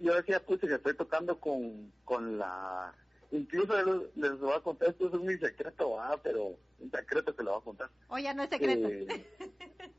yo decía, pues que estoy tocando con, con la Incluso les, voy a contar, esto es un secreto, ah, pero un secreto que lo voy a contar. O ya no es secreto. Eh,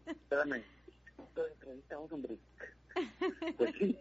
espérame, un Pues sí,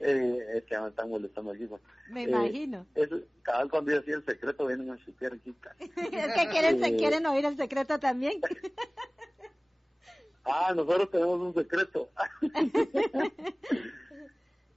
eh, es que me están molestando aquí. Me imagino. Es, cada vez cuando yo decía el secreto vienen a aquí. es que quieren, eh, quieren oír el secreto también. ah, nosotros tenemos un secreto.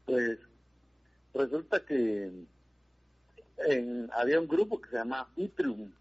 pues resulta que en, había un grupo que se llama Itrium,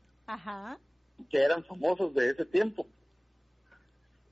que eran famosos de ese tiempo.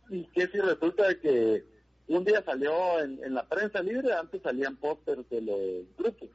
Y que si resulta de que un día salió en, la prensa libre, antes salían pósters de los grupos.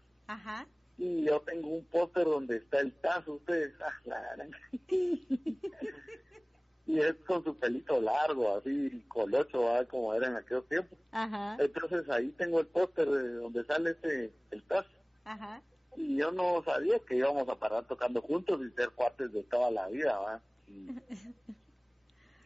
Y yo tengo un póster donde está el tazo, ustedes, ah, y es con su pelito largo, así colocho, como era en aquellos tiempos. Entonces ahí tengo el póster donde sale ese el tazo. Ajá y yo no sabía que íbamos a parar tocando juntos y ser cuates de toda la vida, ¿va? Y,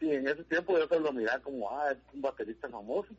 en ese tiempo yo solo miraba como, ah, es un baterista famoso.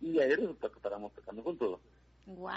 Y ahí resultó que paramos tocando juntos. Wow.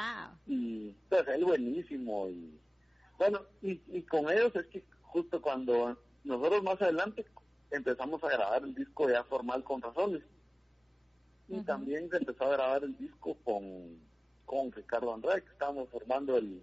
Y pues él buenísimo y Bueno, y, y con ellos es que justo cuando nosotros más adelante empezamos a grabar el disco ya formal con razones. Y también se empezó a grabar el disco con, con Ricardo Andrade, que estábamos formando el,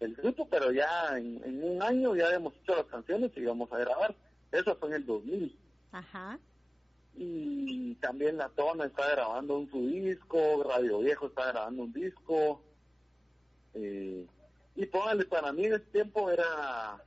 el grupo, pero ya en, en, un año ya habíamos hecho las canciones y íbamos a grabar. Eso fue en el 2000. Ajá. Y también La Tona está grabando un su disco, Radio Viejo está grabando un disco. Eh, y póngale, para mí en ese tiempo era,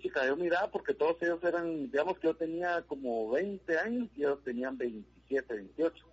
chica, yo miraba porque todos ellos eran, digamos que yo tenía como 20 años y ellos tenían 27, 28.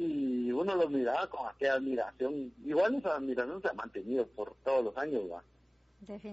Y uno los miraba con aquella admiración. Igual esa admiración se ha mantenido por todos los años, ¿va?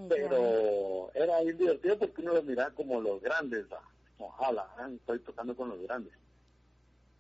Pero era bien divertido porque uno los miraba como los grandes, ¿va? Ojalá, estoy tocando con los grandes.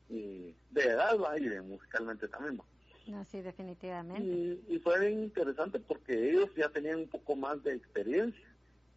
Y de edad, ¿va? Y musicalmente también, ¿va? No, sí, definitivamente. Y, fue bien interesante porque ellos ya tenían un poco más de experiencia.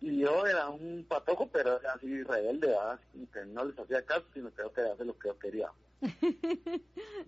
Y yo era un patojo, pero así rebelde, ¿verdad? que no les hacía caso, sino que yo quería hacer lo que yo quería.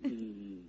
Y,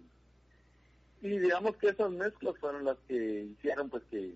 y digamos que esas mezclas fueron las que hicieron pues que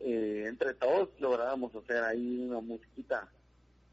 eh, entre todos lográramos hacer ahí una musiquita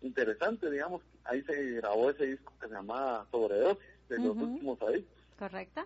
interesante, digamos. Ahí se grabó ese disco que se llamaba Sobredosis, de los últimos adictos. Correcto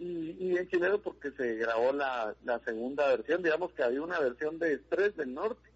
y, y en chileno porque se grabó la, la segunda versión, digamos que había una versión de Estrés del Norte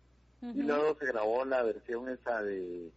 y luego se grabó la versión esa de,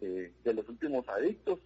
eh, de los últimos adictos,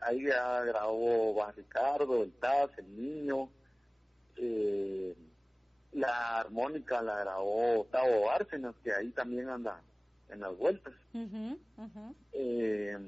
ahí ya grabó Ricardo, el Taz, el Niño, eh, la armónica la grabó Tavo Bárcenas, que ahí también anda en las vueltas. Eh,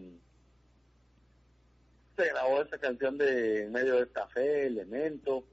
se grabó esa canción de medio de café, Elemento.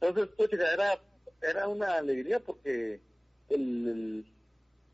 Entonces, pues era, era una alegría porque el,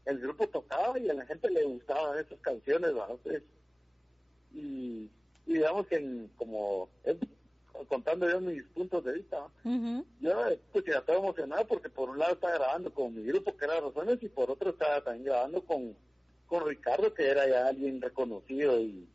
el, grupo tocaba y a la gente le gustaban esas canciones, ¿verdad? Pues, y, digamos que como contando yo mis puntos de vista, yo pues ya estaba emocionado porque por un lado estaba grabando con mi grupo que era Razones y por otro estaba también grabando con, con Ricardo que era ya alguien reconocido y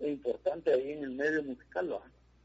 importante ahí en el medio musical. ¿no?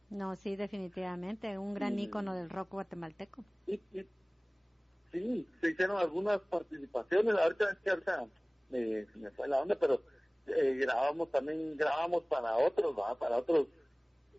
No, sí, definitivamente, un gran ícono del rock guatemalteco. Sí, sí, se hicieron algunas participaciones, ahorita es que ahorita me, me fue la onda, pero eh, grabamos también, grabamos para otros, ¿va? para otros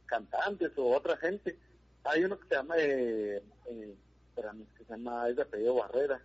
cantantes o otra gente. Hay uno que se llama, eh, eh, que se llama, es de apellido Barrera,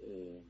eh,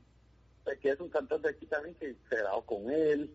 que es un cantante aquí también que se grabó con él.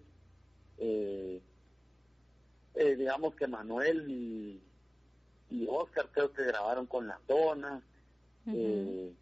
Eh, eh, digamos que Manuel y, y, Oscar creo que grabaron con La Tona. Eh,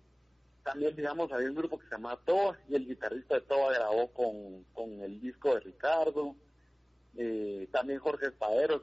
también, digamos, había un grupo que se llama Toa y el guitarrista de Toa grabó con, con el disco de Ricardo. Eh, también Jorge Espaderos,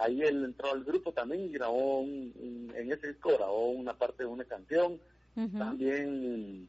ahí él entró al grupo también y grabó en ese disco grabó una parte de una canción. También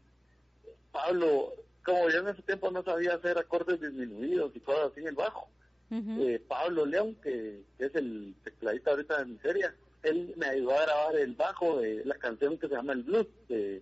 Pablo, como yo en ese tiempo no sabía hacer acordes disminuidos y cosas así en el bajo, eh, Pablo León, que, es el tecladista ahorita de Miseria, él me ayudó a grabar el bajo de la canción que se llama El Blues, de,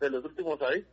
de los últimos ahí.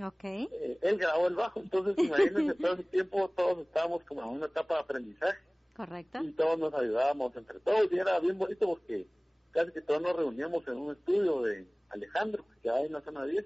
Okay. Eh, él grabó el bajo, entonces imagínense, todo ese tiempo todos estábamos como en una etapa de aprendizaje. Correcto. Y todos nos ayudábamos entre todos y era bien bonito porque casi que todos nos reuníamos en un estudio de Alejandro, que hay en la zona 10.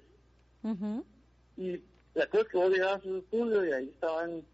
Y la cosa es que vos llegabas a su estudio y ahí estaban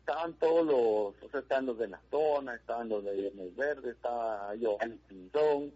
estaban todos los, o sea, estaban los de la zona, estaban los de Viernes Verde, estaba Giovanni Pinzón,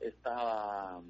estaba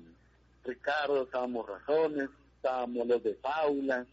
Ricardo, estábamos Razones, estábamos los de Faulas.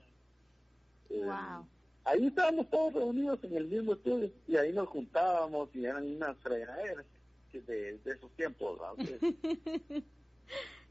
Eh, ahí estábamos todos reunidos en el mismo estudio y ahí nos juntábamos y eran unas fregaderas de, de esos tiempos.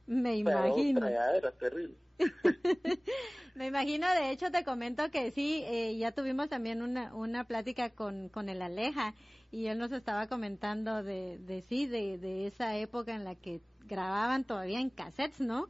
Me imagino. Fregaderas terribles. Me imagino, de hecho te comento que sí, eh, ya tuvimos también una, una plática con, con el Aleja y él nos estaba comentando de, de sí, de, de esa época en la que grababan todavía en cassettes, ¿no?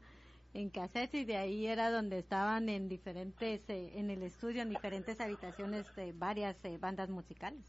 En cassettes y de ahí era donde estaban en diferentes, eh, en el estudio, en diferentes habitaciones de varias eh, bandas musicales.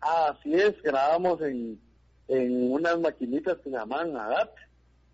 Así es, grabamos en, en unas maquinitas que se llamaban ADAT.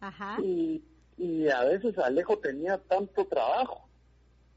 Ajá. Y y a veces Alejo tenía tanto trabajo.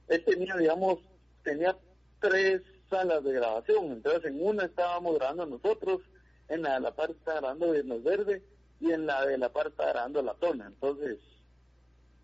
Él tenía, digamos, tenía tres salas de grabación, entonces en una estábamos grabando nosotros, en la de la parte está grabando Viernes Verde y en la de la parte grabando La Tona, entonces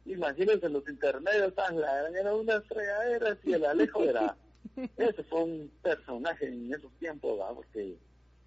imagínense los intermedios, la eran unas fregaderas y el Alejo era, ese fue un personaje en esos tiempos, porque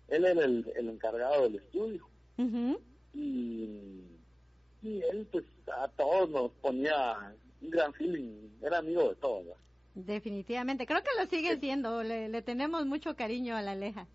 él era el, el encargado del estudio. y, y él pues a todos nos ponía un gran feeling, era amigo de todos. Definitivamente, creo que lo sigue siendo, le, le tenemos mucho cariño a la Aleja.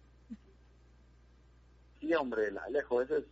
Sí, hombre, el Alejo, ese es...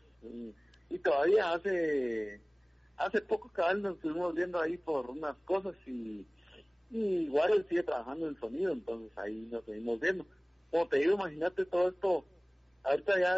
Y todavía hace hace poco cabal nos estuvimos viendo ahí por unas cosas y, igual él sigue trabajando en sonido, entonces ahí nos seguimos viendo. Como te digo, imagínate todo esto, ahorita ya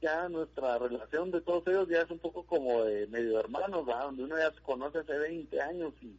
ya nuestra relación de todos ellos ya es un poco como de medio hermanos, donde uno ya se conoce hace 20 años y,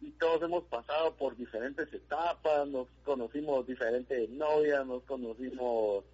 y todos hemos pasado por diferentes etapas, nos conocimos diferentes novias, nos conocimos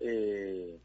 eh,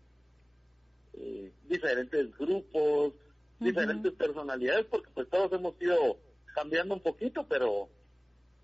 eh, diferentes grupos, diferentes personalidades, porque pues todos hemos ido cambiando un poquito, pero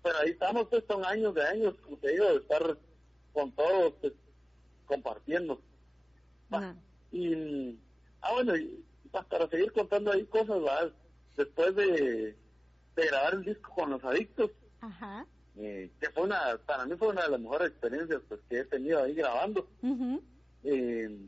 pero ahí estamos, pues son años de años, como te digo, de estar con todos, pues, compartiendo. Y, ah, bueno, y, para seguir contando ahí cosas, ¿verdad? después de, de grabar el disco con los adictos, eh, que fue una, para mí fue una de las mejores experiencias pues que he tenido ahí grabando. eh,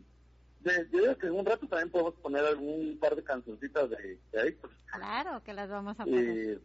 yo creo que en un rato también podemos poner algún par de cancioncitas de, de adictos. Claro, que las vamos a poner. Eh,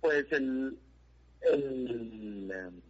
pues el, el em,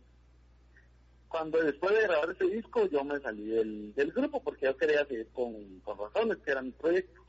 cuando después de grabar ese disco yo me salí del, del grupo porque yo quería seguir con, con razones que era mi proyecto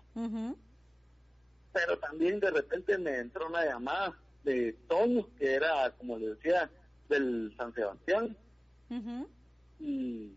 pero también de repente me entró una llamada de Toño que era como le decía del San Sebastián y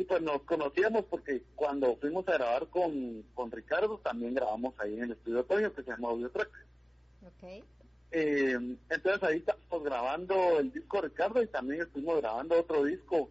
y pues nos conocíamos porque cuando fuimos a grabar con, con Ricardo también grabamos ahí en el estudio Toño que se llama Audio Track. Okay. Eh, entonces ahí estamos grabando el disco Ricardo y también estuvimos grabando otro disco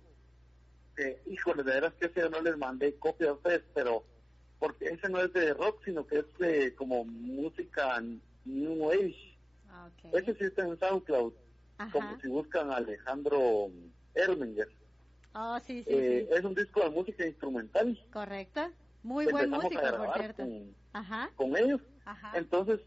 que, híjole, de veras que ese no les mandé copia a ustedes, pero porque ese no es de rock, sino que es de como música New Age. Ah, ese sí está en SoundCloud, como si buscan a Alejandro Erminger. Oh, sí, sí, eh, Es un disco de música instrumental. Correcto. Muy buen músico, por cierto. Con, con ellos. Entonces,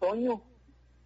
Toño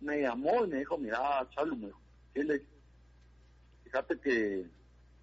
me llamó y me dijo, mira, Charlo, me dijo, fíjate que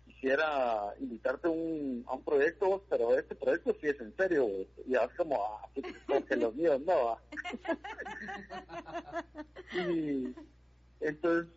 quisiera invitarte un, a un proyecto, pero este proyecto sí es en serio. Y es como, ah, porque los míos no. y entonces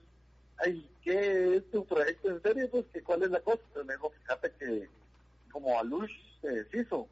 ay, ¿qué es tu proyecto en serio? Pues, que ¿cuál es la cosa? me dijo, fíjate que como Alush se deshizo.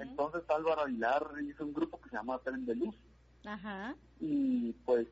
Entonces Álvaro Aguilar hizo un grupo que se llama Tren de Luz. Ajá. Y pues,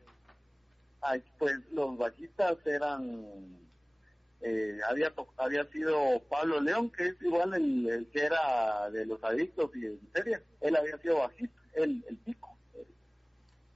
ay, pues los bajistas eran, eh, había había sido Pablo León, que es igual el, que era de los adictos y en serie. Él había sido bajista, el, el pico.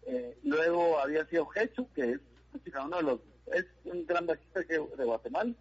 Eh, luego había sido Hecho, que es pues, uno de los es un gran bajista de Guatemala.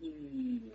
Y,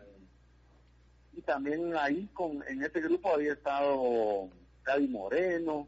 y también ahí con en ese grupo había estado Gaby Moreno,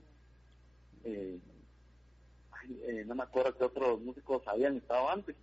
eh, eh, no me acuerdo qué otros músicos habían estado antes.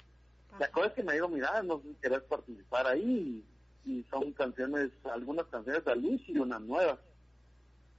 La cosa es que me digo, mira, no querés participar ahí y, son canciones, algunas canciones de luz y unas nuevas.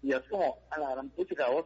Y es como, a la gran puchica voz,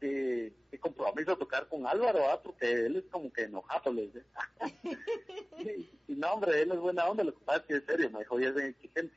que, que compromiso tocar con Álvaro, porque él es como que enojado, le dice. y, no, hombre, él es buena onda, lo que pasa es que es serio, me dijo, y es exigente.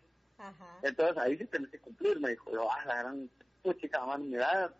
Entonces ahí sí tenés que cumplir, me dijo, yo, ah, la gran chica, man, mira,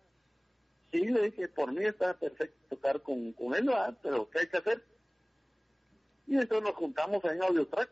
sí, le dije, por mí está perfecto tocar con, con él, pero ¿qué hay que hacer? Y entonces nos juntamos en Audio Track,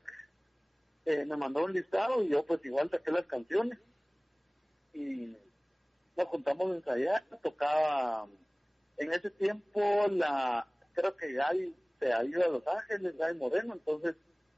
eh, me mandó un listado y yo pues igual saqué las canciones. Y nos juntamos a ensayar, tocaba en ese tiempo la creo que Gaby se ha ido a Los Ángeles, Gaby Moreno, entonces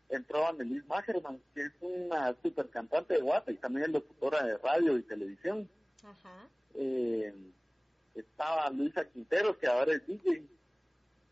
entró Annelise Magerman, que es una super cantante de guapa y también es locutora de radio y televisión. Eh, estaba Luisa Quintero, que ahora es DJ.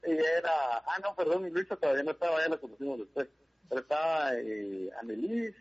Ella era, ah no, perdón, Luisa todavía no estaba, ya la conocimos después. Pero estaba eh, Annelise,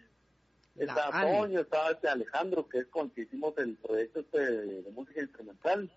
estaba Toño, estaba este Alejandro, que es con que hicimos el proyecto este de, música instrumental.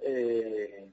eh,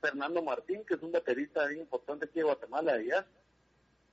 Fernando Martín, que es un baterista bien importante aquí de Guatemala, ya.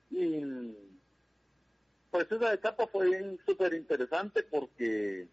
Y pues esa etapa fue bien súper interesante porque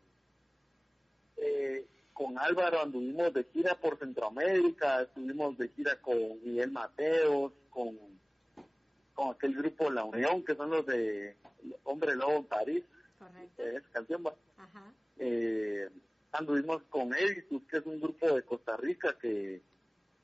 eh, con Álvaro anduvimos de gira por Centroamérica, estuvimos de gira con Miguel Mateos, con, con aquel grupo La Unión, que son los de Hombre Lobo en París. Correcto. Es canción. Ajá. Eh, anduvimos con Editus, que es un grupo de Costa Rica que,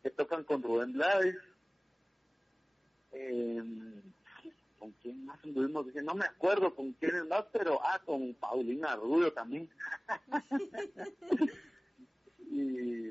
que tocan con Rubén Blades. Eh, ¿Con quién más anduvimos? Dije, no me acuerdo con quién es más, pero ah, con Paulina Rubio también. y,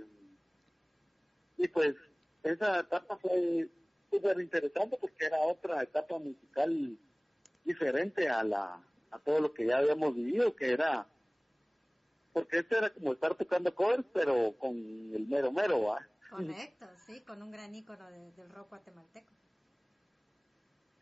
y pues esa etapa fue súper interesante porque era otra etapa musical diferente a la a todo lo que ya habíamos vivido, que era porque este era como estar tocando covers, pero con el mero mero, ¿va? Correcto, sí, con un gran ícono de- del rock guatemalteco.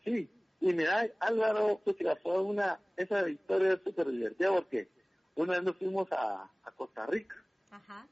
Sí, y mira, Álvaro, pues fue una, esa historia es súper divertida porque una vez nos fuimos a, a Costa Rica Ajá.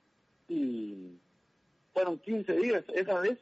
y fueron 15 días. Esa vez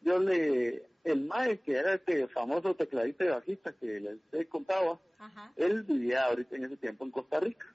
yo le, el Mae, que era este famoso tecladista y bajista que les he contado, Ajá. él vivía ahorita en ese tiempo en Costa Rica.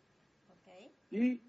Y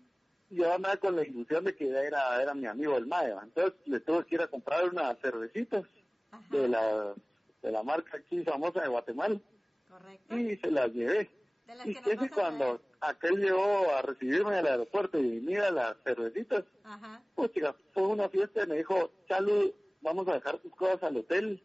yo andaba con la ilusión de que era, era mi amigo el Mae. Entonces le tuve que ir a comprar unas cervecitas Ajá. de la, de la marca aquí famosa de Guatemala Correcto. y se las llevé. De las Y que que cuando aquel llegó a recibirme al aeropuerto y mira las cervecitas, Ajá. pues chica, fue una fiesta y me dijo, Chalu, vamos a dejar tus cosas al hotel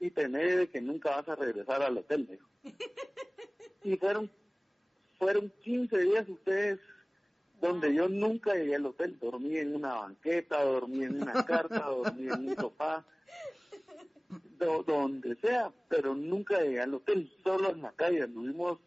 y tener de que nunca vas a regresar al hotel, me dijo. y fueron, fueron 15 días ustedes donde yo nunca llegué al hotel, dormí en una banqueta, dormí en una carta, dormí en un sofá, do- donde sea, pero nunca llegué al hotel, solo en la calle, anduvimos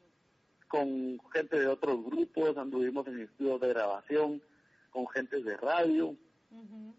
con gente de otros grupos, anduvimos en estudios de grabación, con gente de radio, Ujú.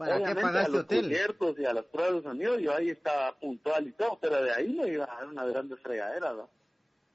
¿Para qué Obviamente, a pagaste los hotel? conciertos y a las pruebas de sonido, yo ahí estaba puntual y todo, pero de ahí me iba a dar una grande fregadera, ¿no?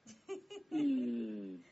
Y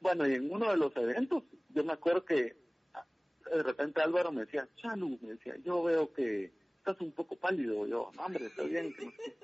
bueno, y en uno de los eventos, yo me acuerdo que ah, de repente Álvaro me decía, Chalu, me decía, yo veo que estás un poco pálido. Yo, "No, hombre, está bien. Que, no sé".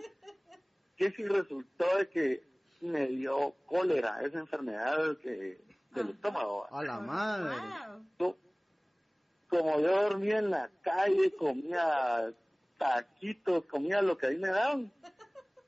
que sí resultó de que me dio cólera, esa enfermedad que del Ajá. estómago. A la madre. Wow. Como yo dormía en la calle, comía taquitos, comía lo que ahí me daban,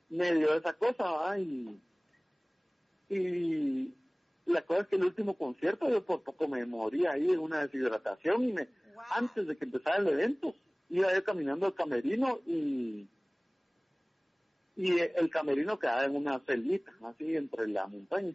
me dio esa cosa. Y, y la cosa es que el último concierto yo por poco me moría ahí de una deshidratación y me, Wow. antes de que empezara el evento, iba yo caminando al camerino y y el camerino quedaba en una celita, así entre la montaña.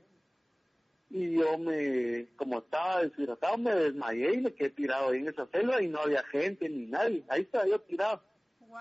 Y yo me, como estaba deshidratado, me desmayé y me quedé tirado ahí en esa selva y no había gente ni nadie. Ahí estaba yo tirado. Wow.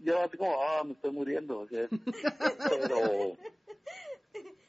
Yo así como, ah, me estoy muriendo. o sea, pero,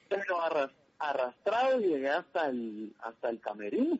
pero arras- arrastrado llegué hasta el, hasta el camerino.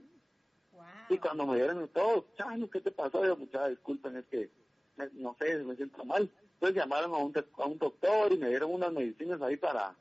Wow. Y cuando me dieron todo, Chano, ¿qué te pasó? Yo, muchachos, disculpen, es que, me- no sé, me siento mal. Entonces llamaron a un, a un doctor y me dieron unas medicinas ahí para,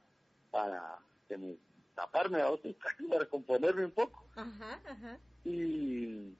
para que me taparme a otro, para componerme un poco. Ajá, ajá. Y,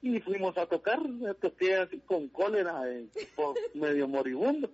y fuimos a tocar, me toqué así con cólera, eh, por medio moribundo.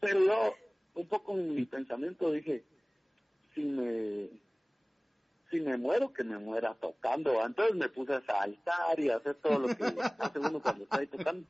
Pero yo, un poco en mi pensamiento dije, si me si me muero, que me muera tocando. Entonces me puse a saltar y a hacer todo lo que hace uno cuando está ahí tocando.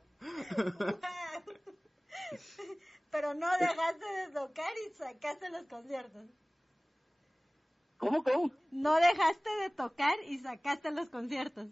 Pero no dejaste de tocar y sacaste los conciertos. ¿Cómo, cómo? No dejaste de tocar y sacaste los conciertos.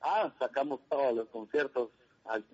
Ah, sacamos todos los conciertos al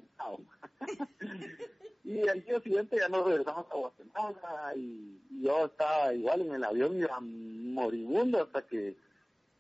y al día siguiente ya nos regresamos a Guatemala y, y yo estaba igual en el avión iba moribundo hasta que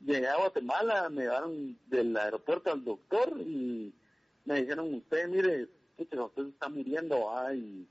llegué a Guatemala, me llevaron del aeropuerto al doctor y me dijeron, usted mire, usted se está muriendo, ay.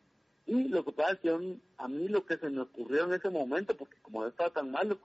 Y lo que pasa es que a mí lo que se me ocurrió en ese momento, porque como yo estaba tan malo,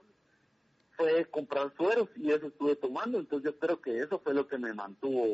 fue comprar sueros y eso estuve tomando, entonces yo creo que eso fue lo que me mantuvo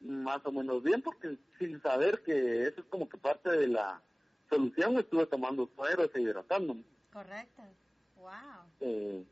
más o menos bien, porque sin saber que eso es como que parte de la solución, estuve tomando sueros e hidratándome. Correcto. Wow. Eh,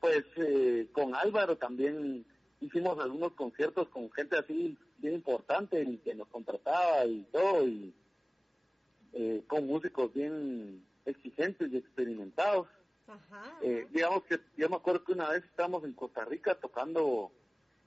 pues eh, con Álvaro también hicimos algunos conciertos con gente así bien importante y que nos contrataba y todo, y eh, con músicos bien exigentes y experimentados. Eh, digamos que yo me acuerdo que una vez estábamos en Costa Rica tocando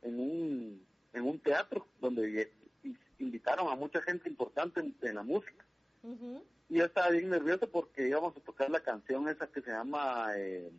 en un, en un teatro donde invitaron a mucha gente importante en, la música. Y yo estaba bien nervioso porque íbamos a tocar la canción esa que se llama, eh,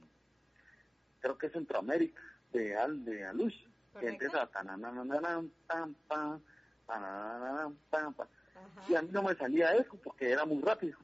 creo que es Centroamérica, de Al de Alush, que empieza y a mí no me salía eso porque era muy rápido.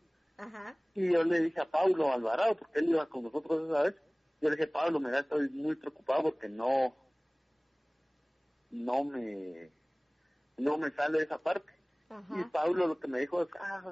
Y yo le dije a Pablo Alvarado, porque él iba con nosotros esa vez, yo le dije, Pablo, mira, estoy muy preocupado porque no, no me, no me sale esa parte. Y Pablo lo que me dijo es, ah,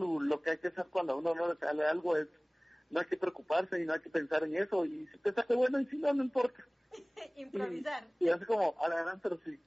lo que hay que hacer cuando a uno no le sale algo es, no hay que preocuparse y no hay que pensar en eso, y si te sale bueno y si no, no importa. Improvisar. Y, así como, adelante, pero sí.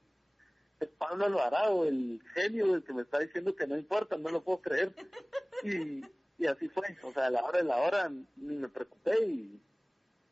Es Pablo Alvarado, el genio, el que me está diciendo que no importa, no lo puedo creer. y, y así fue, o sea, a la hora de la hora ni me preocupé y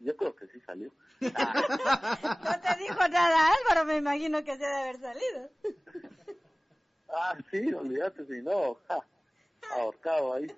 yo creo que sí salió. no te dijo nada Álvaro, me imagino que se debe haber salido. ah, sí, olvídate, si no, ahorcado ahí.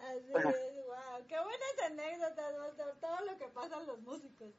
Así es, wow, qué buenas anécdotas, todo lo que pasan los músicos.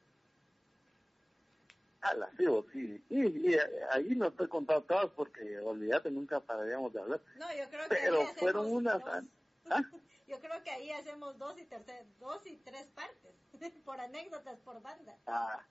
Ah, la sí, Y, y, ahí no estoy contando todas porque olvídate, nunca pararíamos de hablar. No, yo creo que Pero fueron unas... ¿Ah? Yo creo que ahí hacemos dos y tercer, dos y tres partes, por anécdotas, por banda. Ah.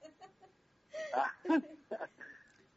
Ah.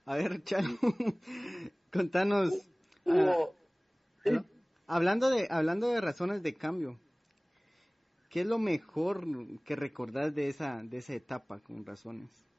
A ver, Chalo, contanos. Ah, hablando de hablando de razones de cambio, ¿qué es lo mejor que recordás de esa de esa etapa con razones?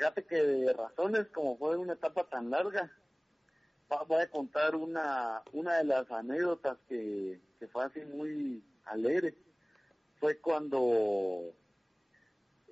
Fíjate que de razones, como fue una etapa tan larga, voy a contar una, una de las anécdotas que, que fue así muy alegre. Fue cuando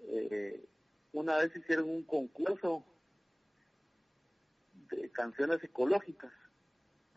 eh, una vez hicieron un concurso de canciones ecológicas.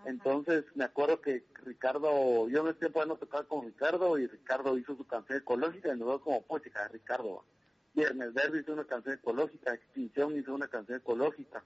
Entonces me acuerdo que Ricardo, yo me estoy pudiendo tocar con Ricardo y Ricardo hizo su canción ecológica y nos como, pues Ricardo. Viernes Verde hizo una canción ecológica, Extinción hizo una canción ecológica.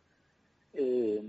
Eh,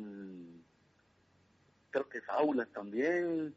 creo que Fábulas también,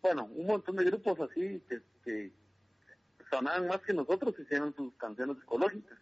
bueno, un montón de grupos así que, que sonaban más que nosotros hicieron sus canciones ecológicas.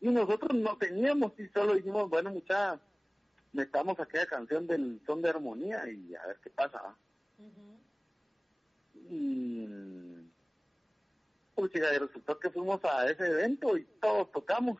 Y nosotros no teníamos y solo dijimos, bueno, mucha, metamos aquella canción del son de armonía y a ver qué pasa. Y pues resultó que fuimos a ese evento y todos tocamos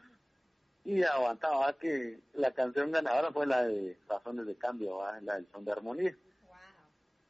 y aguantaba que la canción ganadora fue la de Razones de Cambio, la del son de armonía.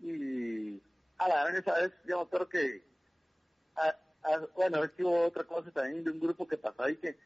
Y a la vez esa vez yo me acuerdo que, bueno, es que hubo otra cosa también de un grupo que pasó ahí que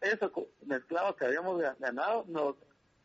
eso mezclado que habíamos ganado, nos,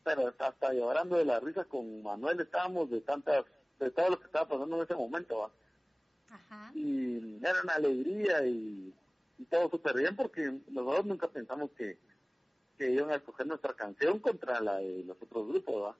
pero hasta llorando de la risa con Manuel estábamos de tantas, de todo lo que estaba pasando en ese momento. Y era una alegría y, y todo súper bien porque nosotros nunca pensamos que que iban a escoger nuestra canción contra la de los otros grupos, ¿va?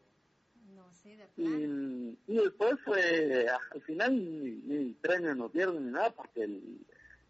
No sé, de y, y, después fue, al final ni, premio nos dieron ni nada porque el,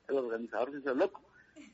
el organizador se hizo loco.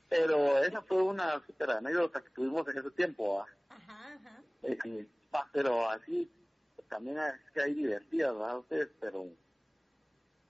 Pero esa fue una super anécdota que tuvimos en ese tiempo, ¿va? Ajá, ajá. Eh, pero así, también es que hay divertidas, ¿verdad? Ustedes, pero...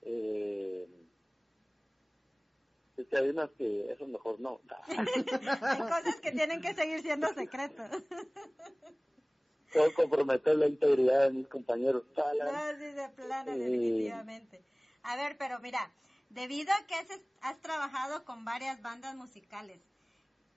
Eh, es que hay unas que eso mejor no. hay cosas que tienen que seguir siendo secretos. Puedo comprometer la integridad de mis compañeros. No, sí, de plano, eh. definitivamente. A ver, pero mira, debido a que has, has trabajado con varias bandas musicales,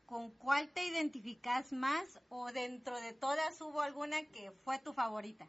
¿con cuál te identificas más o dentro de todas hubo alguna que fue tu favorita?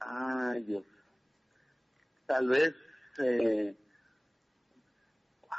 Ay, Dios. Tal vez este,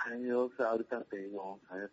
ay Dios, ahorita te digo, a ver.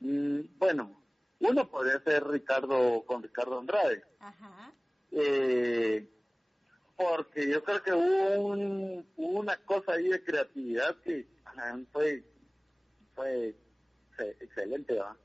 Mm, bueno, uno podría ser Ricardo con Ricardo Andrade. Ajá. Eh, porque yo creo que hubo, un, una cosa ahí de creatividad que fue, fue excelente, ¿va?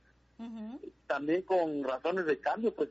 También con razones de cambio, pues,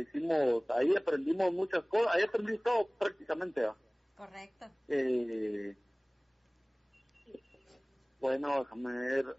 hicimos, ahí aprendimos muchas cosas, ahí aprendí todo prácticamente, ¿va? Correcto. Eh, bueno, déjame ver.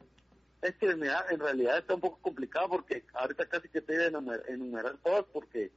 Es que en realidad está un poco complicado porque ahorita casi que te voy a enumerar, todas porque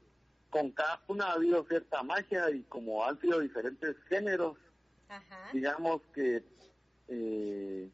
con cada una ha habido cierta magia y como han sido diferentes géneros, digamos que, eh,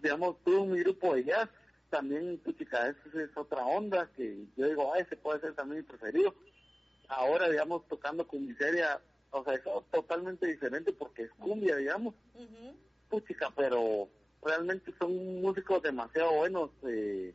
digamos, tuve un grupo de jazz, también, chica, esa es otra onda que yo digo, ah, ese puede ser también mi preferido. Ahora, digamos, tocando con miseria, o sea, es totalmente diferente porque es cumbia, digamos. Puchica, pero realmente son músicos demasiado buenos eh,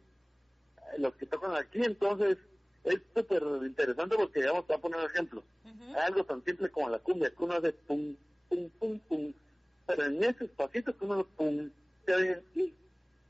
los que tocan aquí, entonces es súper interesante porque, digamos, te voy a poner un ejemplo. Hay algo tan simple como la cumbia, que uno hace pum, pum, pum, pum, pero en ese espacito que uno pum, se oye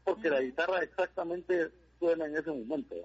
porque la guitarra exactamente suena en ese momento.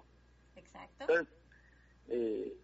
Exacto. Entonces, eh,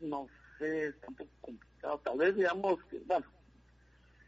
no sé, está un poco complicado. Tal vez, digamos, que, bueno,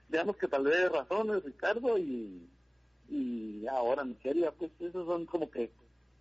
digamos que tal vez razones, Ricardo, y, y ahora Nigeria, pues esos son como que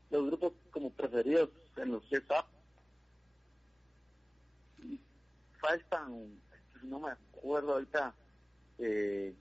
los grupos como preferidos en los que está. Faltan, no me acuerdo ahorita, eh,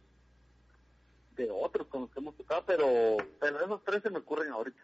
de otros con los que hemos tocado, pero, pero esos tres se me ocurren ahorita.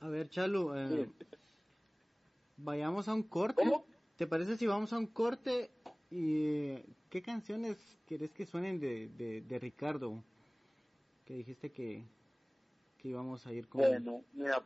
A ver, Chalo, eh, vayamos a un corte. ¿Te parece si vamos a un corte? ¿Y qué canciones querés que suenen de, de, Ricardo? Que dijiste que, que íbamos a ir con... Bueno, mira,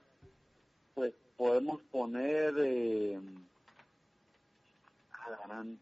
pues podemos poner... Eh, a la gran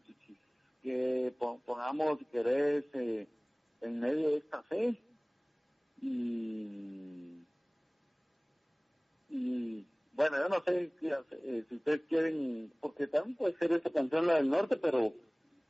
que pongamos, si querés... Eh, en medio de esta fe y, y bueno, yo no sé eh, si ustedes quieren, porque también puede ser esta canción la del norte, pero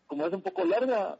como es un poco larga,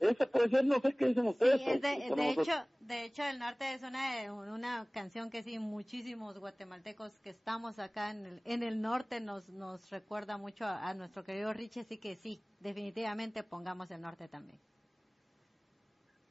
esa puede ser, no sé qué dicen ustedes. Sí, de, hecho, de hecho, el norte es una, una canción que sí, muchísimos guatemaltecos que estamos acá en el, en el norte nos, nos recuerda mucho a, a nuestro querido Rich, así que sí, definitivamente pongamos el norte también.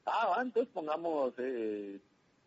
Ah, entonces pongamos, eh,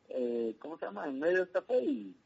eh, ¿cómo se llama? En medio de esta fe y,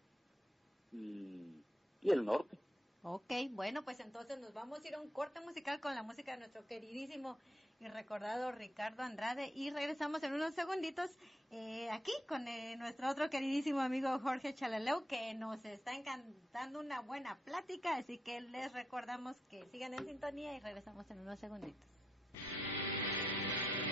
y, el norte. Ok, bueno, pues entonces nos vamos a ir a un corte musical con la música de nuestro queridísimo y recordado Ricardo Andrade y regresamos en unos segunditos eh, aquí con eh, nuestro otro queridísimo amigo Jorge Chalaleu que nos está encantando una buena plática, así que les recordamos que sigan en sintonía y regresamos en unos segunditos.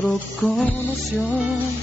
otro conoció.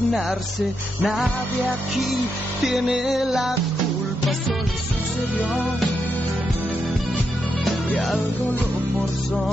Nadie aquí tiene la culpa, solo sucedió. Y algo lo forzó.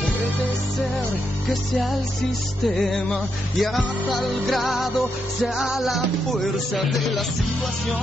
Puede ser que sea el sistema y a tal grado sea la fuerza de la situación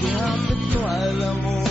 que afectó al amor.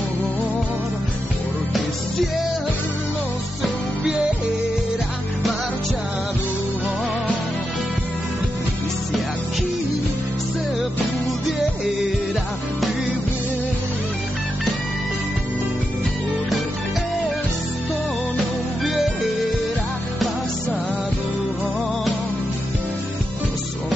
Porque siempre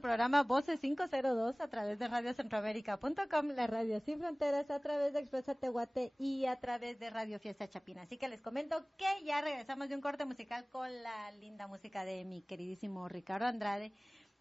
programa Voces 502 a través de radiocentroamérica.com, la radio sin fronteras, a través de Expresa Tehuate y a través de Radio Fiesta Chapina. Así que les comento que ya regresamos de un corte musical con la linda música de mi queridísimo Ricardo Andrade,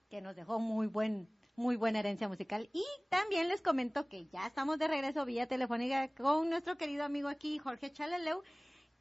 que nos dejó muy buen muy buena herencia musical. Y también les comento que ya estamos de regreso vía telefónica con nuestro querido amigo aquí, Jorge Chalaleu,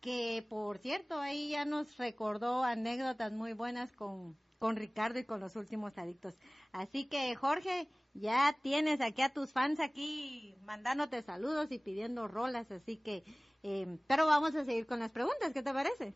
que por cierto, ahí ya nos recordó anécdotas muy buenas con, con Ricardo y con los últimos adictos. Así que Jorge, ya tienes aquí a tus fans aquí mandándote saludos y pidiendo rolas, así que, eh, pero vamos a seguir con las preguntas, ¿qué te parece?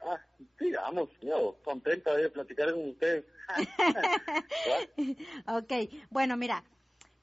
Ah, sí, vamos, yo contenta de platicar con ustedes. ok, bueno, mira,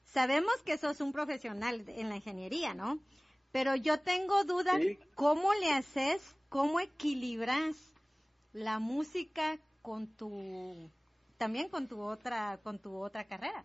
sabemos que sos un profesional en la ingeniería, ¿no? Pero yo tengo dudas, ¿cómo le haces, cómo equilibras la música con tu, también con tu otra, con tu otra carrera?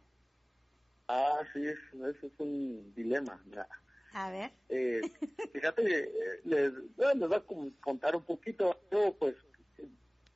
Ah, sí, eso es un dilema. A ver. Eh, fíjate, eh, les, les voy a contar un poquito. Yo, pues,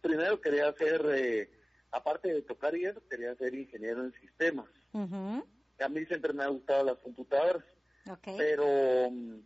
primero quería ser, eh, aparte de tocar y eso, quería ser ingeniero en sistemas. A mí siempre me ha gustado las computadoras. Pero mm,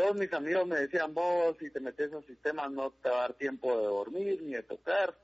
todos mis amigos me decían, vos si te metes en sistemas no te va a dar tiempo de dormir ni de tocar.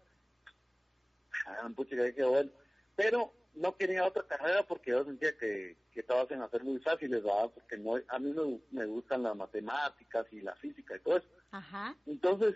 Ah, pucha, dije, bueno. Pero no quería otra carrera porque yo sentía que, que todas iban a ser muy fáciles, ¿verdad? Porque no, a mí me, me gustan las matemáticas y la física y todo eso. Ajá. Entonces,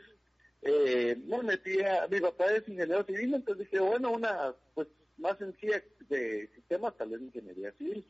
eh, me metí a, mi papá es ingeniero civil, entonces dije, bueno, una pues más sencilla de sistemas, tal vez ingeniería civil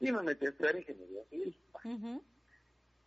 y me metí a estudiar ingeniería civil.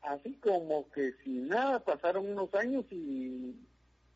Así como que sin nada pasaron unos años y,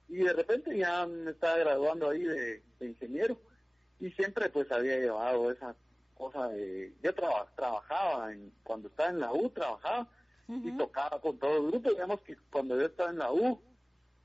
y de repente ya me estaba graduando ahí de, ingeniero y siempre pues había llevado esa cosa de... Yo trabajaba, en, cuando estaba en la U, trabajaba y tocaba con todo el grupo. Digamos que cuando yo estaba en la U,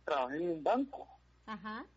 trabajé en un banco.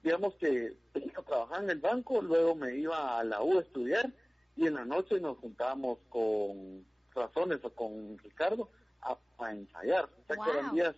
Digamos que trabajaba en el banco, luego me iba a la U a estudiar y en la noche nos juntábamos con Razones o con Ricardo a, ensayar. O sea que eran días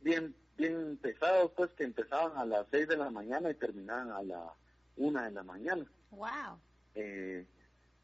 bien, bien pesados, pues que empezaban a las 6 de la mañana y terminaban a la 1 de la mañana. Wow. Eh,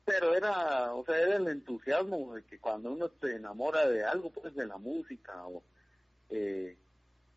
pero era, o sea, era el entusiasmo de que cuando uno se enamora de algo, pues de la música o eh,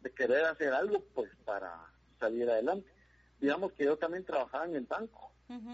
de querer hacer algo, pues para salir adelante. Digamos que yo también trabajaba en el banco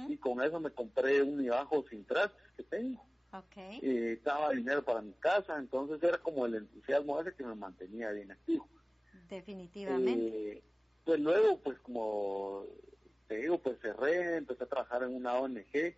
y con eso me compré un bajo sin trastes que tengo. Okay. Y estaba dinero para mi casa, entonces era como el entusiasmo ese que me mantenía bien activo. Definitivamente. Eh, pues luego, pues como te digo, pues cerré, empecé a trabajar en una ONG eh,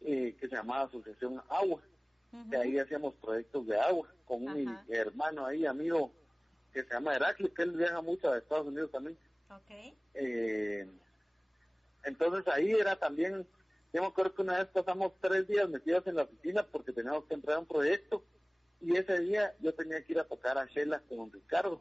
que se llamaba Asociación Agua. De ahí hacíamos proyectos de agua con un hermano ahí, amigo, que se llama Heraclio, que él viaja mucho a Estados Unidos también. Okay. Eh, entonces ahí era también, yo me acuerdo que una vez pasamos tres días metidos en la oficina porque teníamos que entrar a un proyecto. Y ese día yo tenía que ir a tocar a Shela con Ricardo.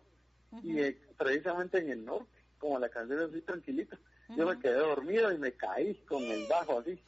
Y eh, precisamente en el norte, como la canción así tranquilita, yo me quedé dormido y me caí con el bajo así.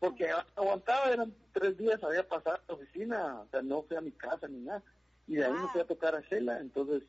porque aguantaba, eran tres días, había pasado a la oficina, o sea, no fui a mi casa ni nada, y de ahí me fui a tocar a Shela, entonces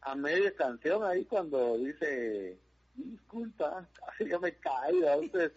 a media canción ahí cuando dice disculpa, yo me caí, entonces,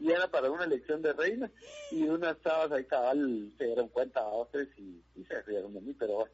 y era para una elección de reina, y unas chavas ahí cabal se dieron cuenta a otras y, se rieron de mí, pero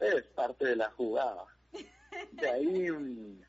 es parte de la jugada. De ahí, mm,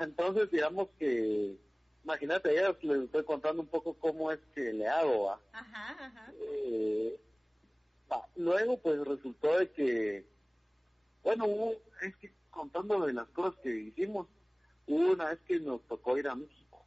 entonces digamos que, imagínate, ya les estoy contando un poco cómo es que le hago, eh, luego pues resultó de que bueno, es que contando de las cosas que hicimos, hubo una vez que nos tocó ir a México.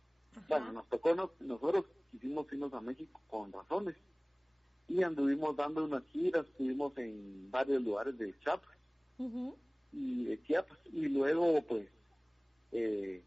Bueno, nos tocó, nosotros quisimos irnos a México con razones. Y anduvimos dando unas giras, estuvimos en varios lugares de Chiapas y de Chiapas. Y luego, pues, eh,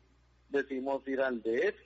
decidimos ir al DF.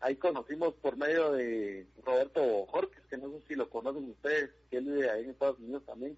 Ahí conocimos por medio de Roberto Jorge, que no sé si lo conocen ustedes, que él vive ahí en Estados Unidos también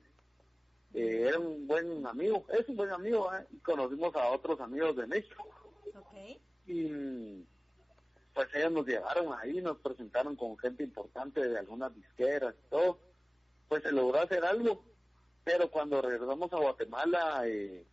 eh, era un buen amigo, es un buen amigo, ¿eh? y conocimos a otros amigos de México. Y pues ellos nos llevaron ahí, nos presentaron con gente importante de algunas disqueras y todo. Pues se logró hacer algo, pero cuando regresamos a Guatemala, eh,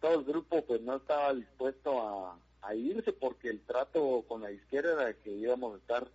todo el grupo pues no estaba dispuesto a, a irse porque el trato con la izquierda era que íbamos a estar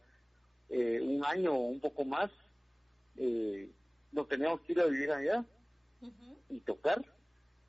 eh, un año o un poco más, eh, no teníamos que ir a vivir allá y tocar,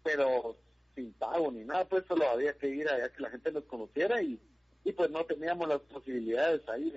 pero sin pago ni nada, pues solo había que ir allá que la gente nos conociera y, y pues no teníamos las posibilidades ahí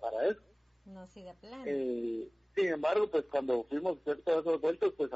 para eso. No, sí, de plan. Eh, sin embargo, pues cuando fuimos a hacer todos esos vueltos, pues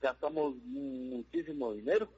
gastamos muchísimo dinero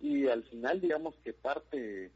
y al final digamos que parte,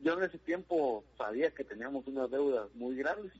yo en ese tiempo sabía que teníamos unas deudas muy grandes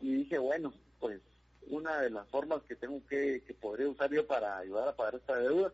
y dije, bueno, pues una de las formas que tengo que, que podría usar yo para ayudar a pagar esta deuda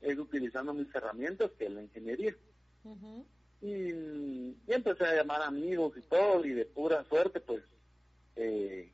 es utilizando mis herramientas, que es la ingeniería. y, empecé a llamar amigos y todo, y de pura suerte, pues, eh,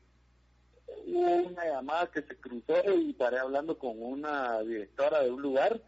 hubo una llamada que se cruzó y paré hablando con una directora de un lugar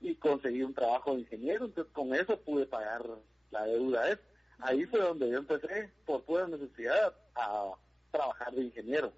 y conseguí un trabajo de ingeniero, entonces con eso pude pagar la deuda. Es. Ahí fue donde yo empecé, por pura necesidad, a trabajar de ingeniero.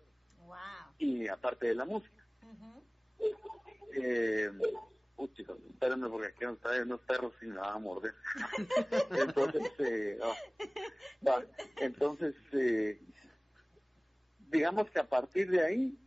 Y aparte de la música. eh, uy, chicos, espérenme porque aquí hay unos perros y me van a morder. entonces, eh, oh, entonces eh, digamos que a partir de ahí,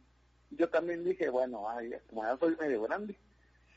yo también dije, bueno, ay, como ya soy medio grande,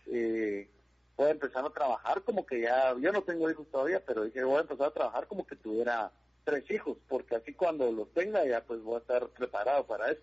eh, voy a empezar a trabajar como que ya, yo no tengo hijos todavía, pero dije, voy a empezar a trabajar como que tuviera tres hijos, porque así cuando los tenga ya pues voy a estar preparado para eso.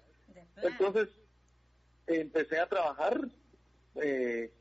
Entonces, empecé a trabajar, eh,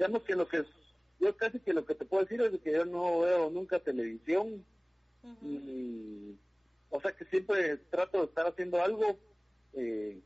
digamos que lo que, yo casi que lo que te puedo decir es que yo no veo nunca televisión, y, o sea que siempre trato de estar haciendo algo eh,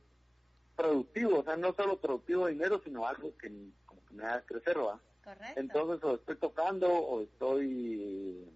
productivo, o sea, no solo productivo de dinero, sino algo que, como que me haga crecer, ¿va? Correcto. Entonces, o estoy tocando, o estoy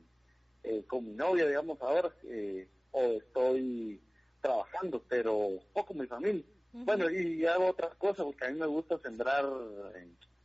eh, con mi novia, digamos, ahora, eh, o estoy trabajando, pero poco mi familia. Bueno, y hago otras cosas, porque a mí me gusta sembrar,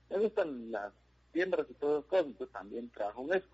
me gustan las siembras y todas esas cosas, entonces también trabajo en eso.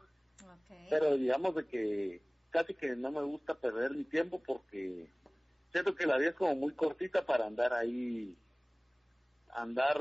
Pero digamos de que casi que no me gusta perder mi tiempo porque siento que la vida es como muy cortita para andar ahí, andar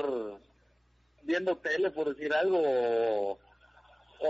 viendo tele por decir algo o,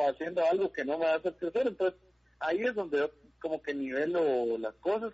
haciendo algo que no me va a hacer crecer. Entonces ahí es donde yo como que nivelo las cosas.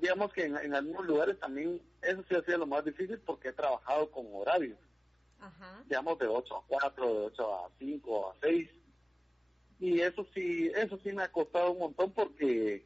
Digamos que en, algunos lugares también eso sí ha sido lo más difícil porque he trabajado con horarios. Digamos de 8 a 4, de 8 a 5, a 6 y eso sí, eso sí me ha costado un montón porque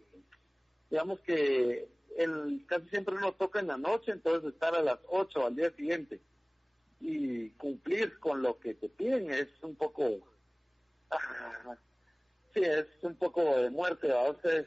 digamos que el, casi siempre uno toca en la noche, entonces estar a las 8 al día siguiente y cumplir con lo que te piden es un poco, ah, sí, es un poco de muerte a veces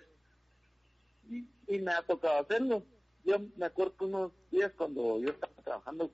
y, y, me ha tocado hacerlo. Yo me acuerdo unos días cuando yo estaba trabajando,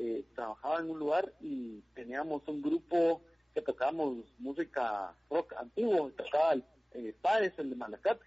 eh, trabajaba en un lugar y teníamos un grupo que tocábamos música rock antiguo, tocaba el, eh, el de Malacate.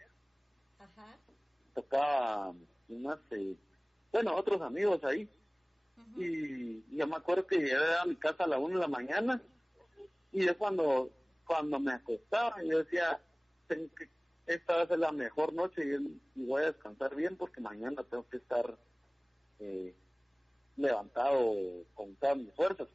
Tocaba unas, eh, bueno, otros amigos ahí. Y yo me acuerdo que llegué a mi casa a la una de la mañana y yo cuando, cuando me acostaba, yo decía, esta va a ser la mejor noche y, voy a descansar bien porque mañana tengo que estar eh, levantado con todas mis fuerzas.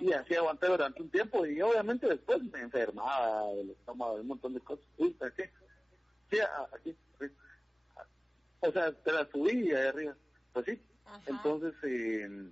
Y así aguanté durante un tiempo y obviamente después me enfermaba del estómago, un montón de cosas. Uy, aquí, sí, aquí, o sea, te la subí ahí arriba, pues sí. Entonces, eh,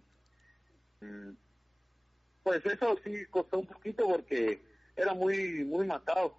pues eso sí costó un poquito porque era muy muy matado.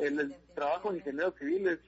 el, trabajo de ingeniero civil es,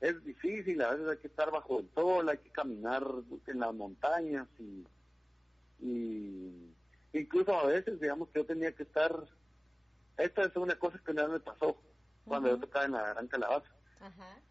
es difícil, a veces hay que estar bajo el sol, hay que caminar en las montañas y, y incluso a veces, digamos que yo tenía que estar, esta es una cosa que una vez me pasó cuando yo tocaba en la Gran Calabaza.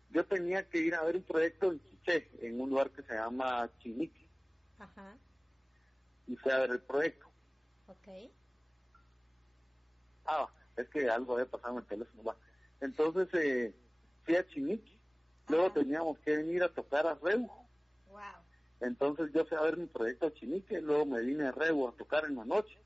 Yo tenía que ir a ver un proyecto en Chiché, en un lugar que se llama Chinique. Y fui a ver el proyecto. Ok. Ah, es que algo había pasado en el teléfono. Entonces eh, fui a Chinique. Luego teníamos que venir a tocar a Reujo. Entonces yo fui a ver mi proyecto a Chinique, luego me vine a Rebo a tocar en la noche.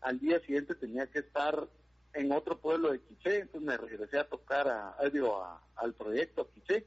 Al día siguiente tenía que estar en otro pueblo de Quiché, entonces me regresé a tocar a, a, al proyecto Quiché.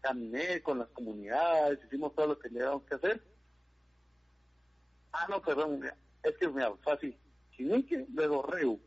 Caminé con las comunidades, hicimos todo lo que teníamos que hacer. Ah, no, perdón, es que me fue así. Chinique, luego Reu.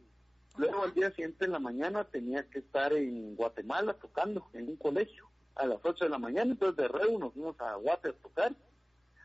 Luego al día siguiente en la mañana tenía que estar en Guatemala tocando en un colegio a las 8 de la mañana, entonces de Reu nos fuimos a Guate a tocar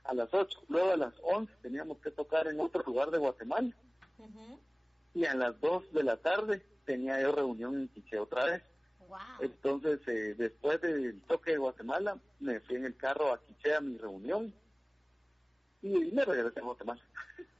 a las 8, luego a las 11 teníamos que tocar en otro lugar de Guatemala y a las 2 de la tarde tenía yo reunión en Quiché otra vez. Entonces, eh, después del toque de Guatemala, me fui en el carro a Quiché a mi reunión y me regresé a Guatemala.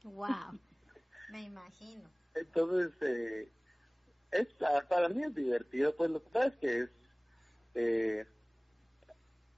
¡Wow! me imagino. Entonces, eh, es, para mí es divertido, pues lo que pasa es que es... Eh,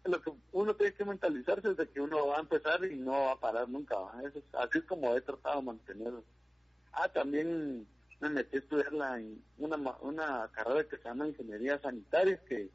lo que uno tiene que mentalizarse es de que uno va a empezar y no va a parar nunca. Eso así es como he tratado de mantenerlo. Ah, también me metí a estudiar la, una, una carrera que se llama Ingeniería Sanitaria, que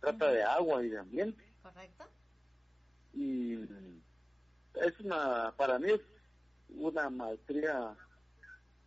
trata de agua y de ambiente. Correcto. Y es una, para mí es una maestría,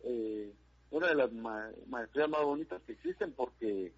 eh, una de las maestrías más bonitas que existen porque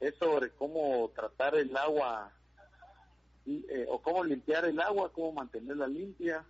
es sobre cómo tratar el agua eh, o cómo limpiar el agua, cómo mantenerla limpia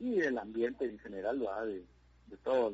y el ambiente en general, ¿va? De, de todo.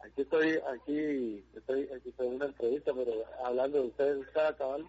Aquí estoy, aquí estoy, aquí estoy en una entrevista, pero hablando de ustedes, está cabal.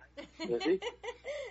Pues sí,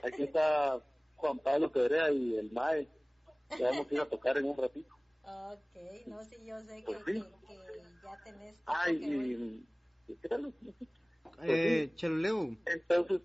aquí está Juan Pablo Pedrea y el MAE. Ya vamos a ir a tocar en un ratito. Ok, no, si yo sé pues que, ya tenés. Ay, y, ¿qué tal? Eh, Chaluleu. Entonces,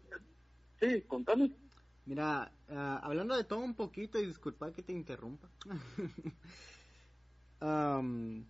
sí, contame. Mira, uh, hablando de todo un poquito, y disculpa que te interrumpa. um,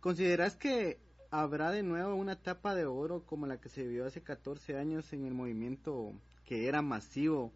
¿Consideras que habrá de nuevo una etapa de oro como la que se vivió hace 14 años en el movimiento que era masivo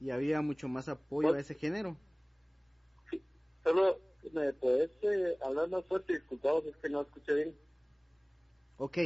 y había mucho más apoyo a ese género? Sí, solo me puedes eh, hablar más fuerte, disculpados, es que no escuché bien. Ok.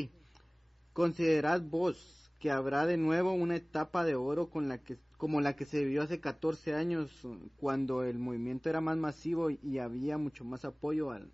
¿Considerás vos que habrá de nuevo una etapa de oro con la que, como la que se vivió hace 14 años, cuando el movimiento era más masivo y había mucho más apoyo al,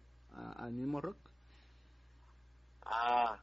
al mismo rock? Ah,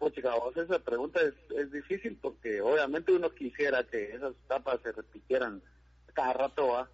pues chica, vos esa pregunta es, es difícil porque obviamente uno quisiera que esas etapas se repitieran cada rato, ¿va?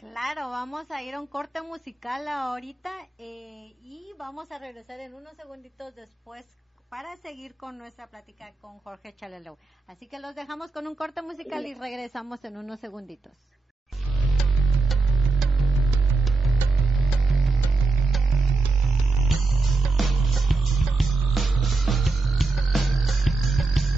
Claro, vamos a ir a un corte musical ahorita eh, y vamos a regresar en unos segunditos después para seguir con nuestra plática con Jorge Chalelo. Así que los dejamos con un corte musical y regresamos en unos segunditos.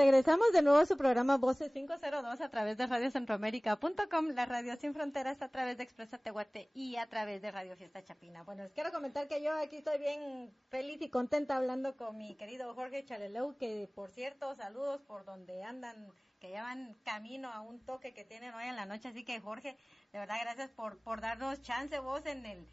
Regresamos de nuevo a su programa Voces 502 a través de radiocentroamérica.com, la radio sin fronteras a través de Expresa Tehuate y a través de Radio Fiesta Chapina. Bueno, les quiero comentar que yo aquí estoy bien feliz y contenta hablando con mi querido Jorge Chaleleu, que por cierto, saludos por donde andan, que llevan camino a un toque que tienen hoy en la noche. Así que Jorge, de verdad gracias por, por darnos chance vos en el,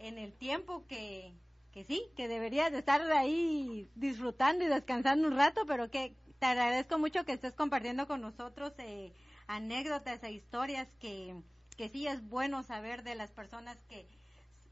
en el tiempo que, que sí, que deberías de estar ahí disfrutando y descansando un rato, pero que te agradezco mucho que estés compartiendo con nosotros eh, anécdotas e historias que, que sí es bueno saber de las personas que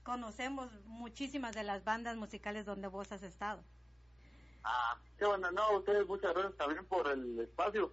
conocemos muchísimas de las bandas musicales donde vos has estado. Ah, qué bueno, no, ustedes muchas gracias también por el espacio.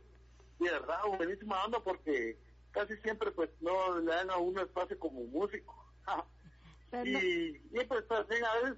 Y de verdad, buenísima onda porque casi siempre pues no le dan a uno espacio como músico. y, y, pues también a veces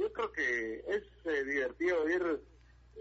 yo creo que es eh, divertido ir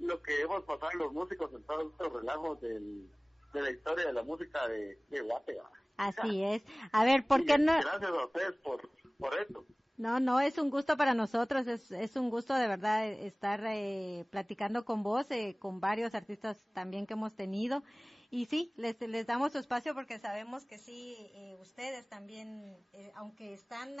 lo que hemos pasado los músicos en todos estos relajos del, de la historia de la música de, de Guate. Así es. A ver, ¿por qué no? Gracias a ustedes por, por esto. No, no, es un gusto para nosotros, es, es un gusto de verdad estar eh, platicando con vos, eh, con varios artistas también que hemos tenido. Y sí, les, les damos su espacio porque sabemos que sí, eh, ustedes también, aunque están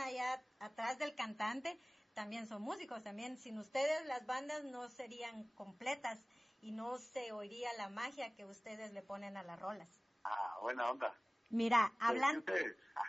allá atrás del cantante, también son músicos, también sin ustedes las bandas no serían completas y no se oiría la magia que ustedes le ponen a las rolas. Ah, buena onda. Mira, hablando,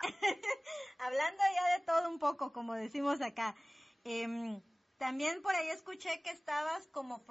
hablando ya de todo un poco, como decimos acá, em, también por ahí escuché que estabas como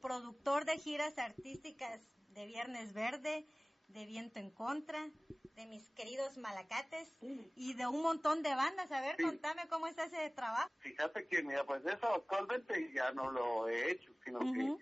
productor de giras artísticas de Viernes Verde, de Viento en Contra, de mis queridos Malacates y de un montón de bandas. A ver, contame cómo está ese trabajo. Fíjate que, mira, pues eso actualmente ya no lo he hecho, sino que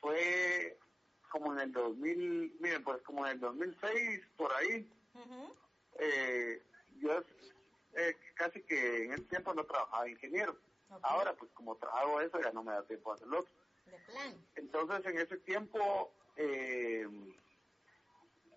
fue como en el 2000, miren, pues como en el 2006, por ahí. eh, yo eh, casi que en ese tiempo no trabajaba ingeniero. Ahora, pues como trabajo eso, ya no me da tiempo a hacerlo. De plan. Entonces, en ese tiempo, eh,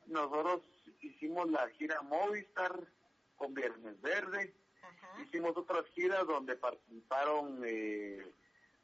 nosotros hicimos la gira Movistar con Viernes Verde, hicimos otras giras donde participaron eh,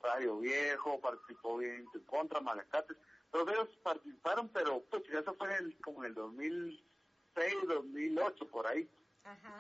Radio Viejo, participó bien contra Malacates, todos ellos participaron, pero pues eso fue el, como en el 2006, 2008, por ahí.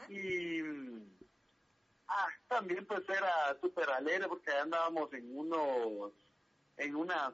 Y ah, también pues era súper alegre porque andábamos en unos, en unas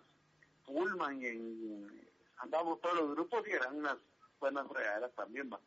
Pullman, en, andábamos todos los grupos y eran unas buenas regaderas también, va.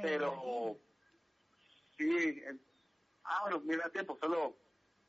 Pero, sí, ah, bueno, mira tiempo, solo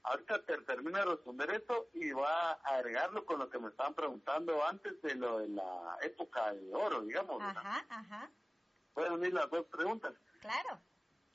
ahorita te, termino de responder esto y voy a agregarlo con lo que me estaban preguntando antes de lo de la época de oro, digamos. Ajá, ajá. Pueden unir las dos preguntas. Claro.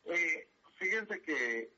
Eh, fíjense que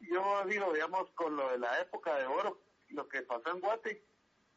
yo digo, digamos, con lo de la época de oro, lo que pasó en Guate,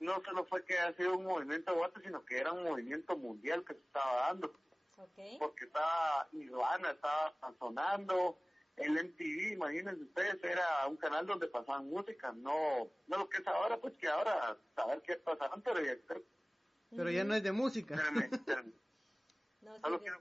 no solo fue que ha sido un movimiento de sino que era un movimiento mundial que se estaba dando. Porque estaba Ivana, estaba sonando, el MTV, imagínense ustedes, era un canal donde pasaban música, no no lo que es ahora, pues que ahora saber qué pasaban, pero ya, pero ya no es de música. No,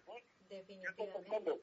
sí, definitivamente.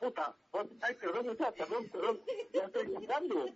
Puta, ay, perdón, muchacha, perdón, perdón, ya estoy escuchando.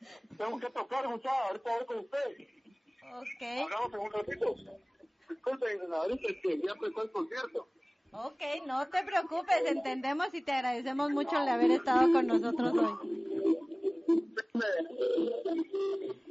Tengo que tocar, muchacha, ahorita voy con usted. Ok. En un ratito. Disculpen, ahorita es que ya empezó el concierto. Ok, no te preocupes, entendemos y te agradecemos mucho el haber estado con nosotros hoy.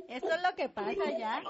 Eso es lo que pasa ya.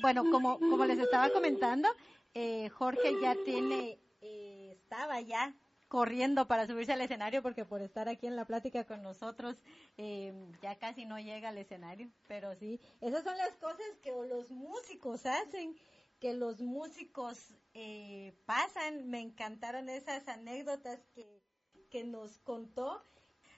Bueno, como, como les estaba comentando, eh, Jorge ya tiene, eh, estaba ya corriendo para subirse al escenario porque por estar aquí en la plática con nosotros eh, ya casi no llega al escenario, pero sí, esas son las cosas que los músicos hacen que los músicos eh, pasan. Me encantaron esas anécdotas que, que, nos contó.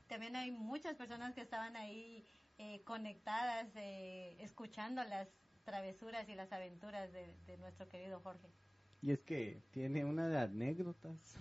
También hay muchas personas que estaban ahí eh, conectadas, eh, escuchando las travesuras y las aventuras de, nuestro querido Jorge. Y es que tiene una de anécdotas.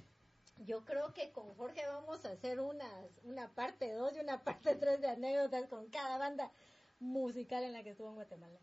Yo creo que con Jorge vamos a hacer unas, una parte 2 y una parte 3 de anécdotas con cada banda musical en la que estuvo en Guatemala.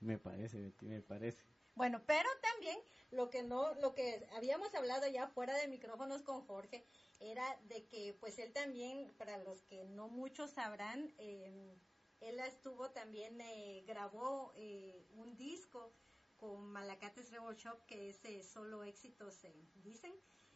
Me parece, Betty, me parece. Bueno, pero también lo que no, lo que habíamos hablado ya fuera de micrófonos con Jorge era de que, pues él también, para los que no muchos sabrán, em, él estuvo también eh, grabó eh, un disco con Malacates Rebel Shop que es eh, solo éxitos se dicen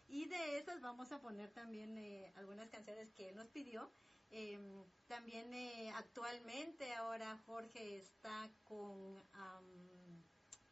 y de esas vamos a poner también algunas canciones que él nos pidió. Em, también actualmente ahora Jorge está con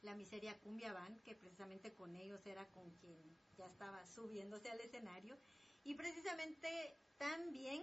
la Miseria Cumbia Band, que precisamente con ellos era con quien ya estaba subiéndose al escenario. Y precisamente también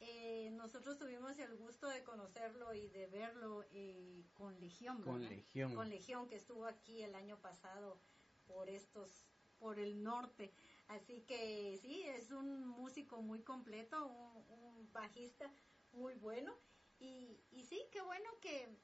eh, nosotros tuvimos el gusto de conocerlo y de verlo eh, con Legión. Con Legión. Con Legión, que estuvo aquí el año pasado por estos, por el norte. Así que sí, es un músico muy completo, un, bajista muy bueno. Y, y sí, qué bueno que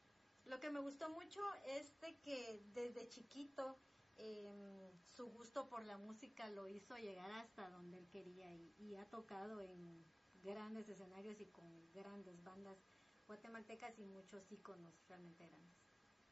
lo que me gustó mucho es de que desde chiquito em, su gusto por la música lo hizo llegar hasta donde él quería y, ha tocado en grandes escenarios y con grandes bandas guatemaltecas y muchos íconos realmente grandes.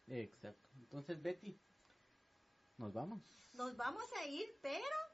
Exacto. Entonces, Betty, nos vamos. Nos vamos a ir, pero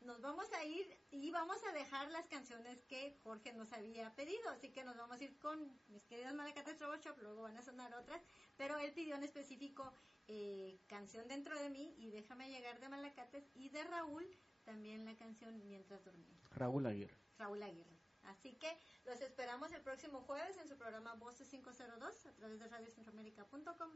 nos vamos a ir y vamos a dejar las canciones que Jorge nos había pedido. Así que nos vamos a ir con mis queridas Malacates Trouble Shop, luego van a sonar otras. Pero él pidió en específico eh, Canción Dentro de mí y Déjame Llegar de Malacates y de Raúl también la canción Mientras Dormía. Raúl Aguirre. Raúl Aguirre. Así que los esperamos el próximo jueves en su programa Voces 502 a través de radiocentroamérica.com,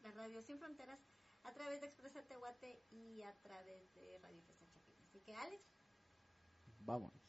la radio sin fronteras, a través de Expresa Tehuate y a través de Radio Fiesta Así que Alex, Vamos.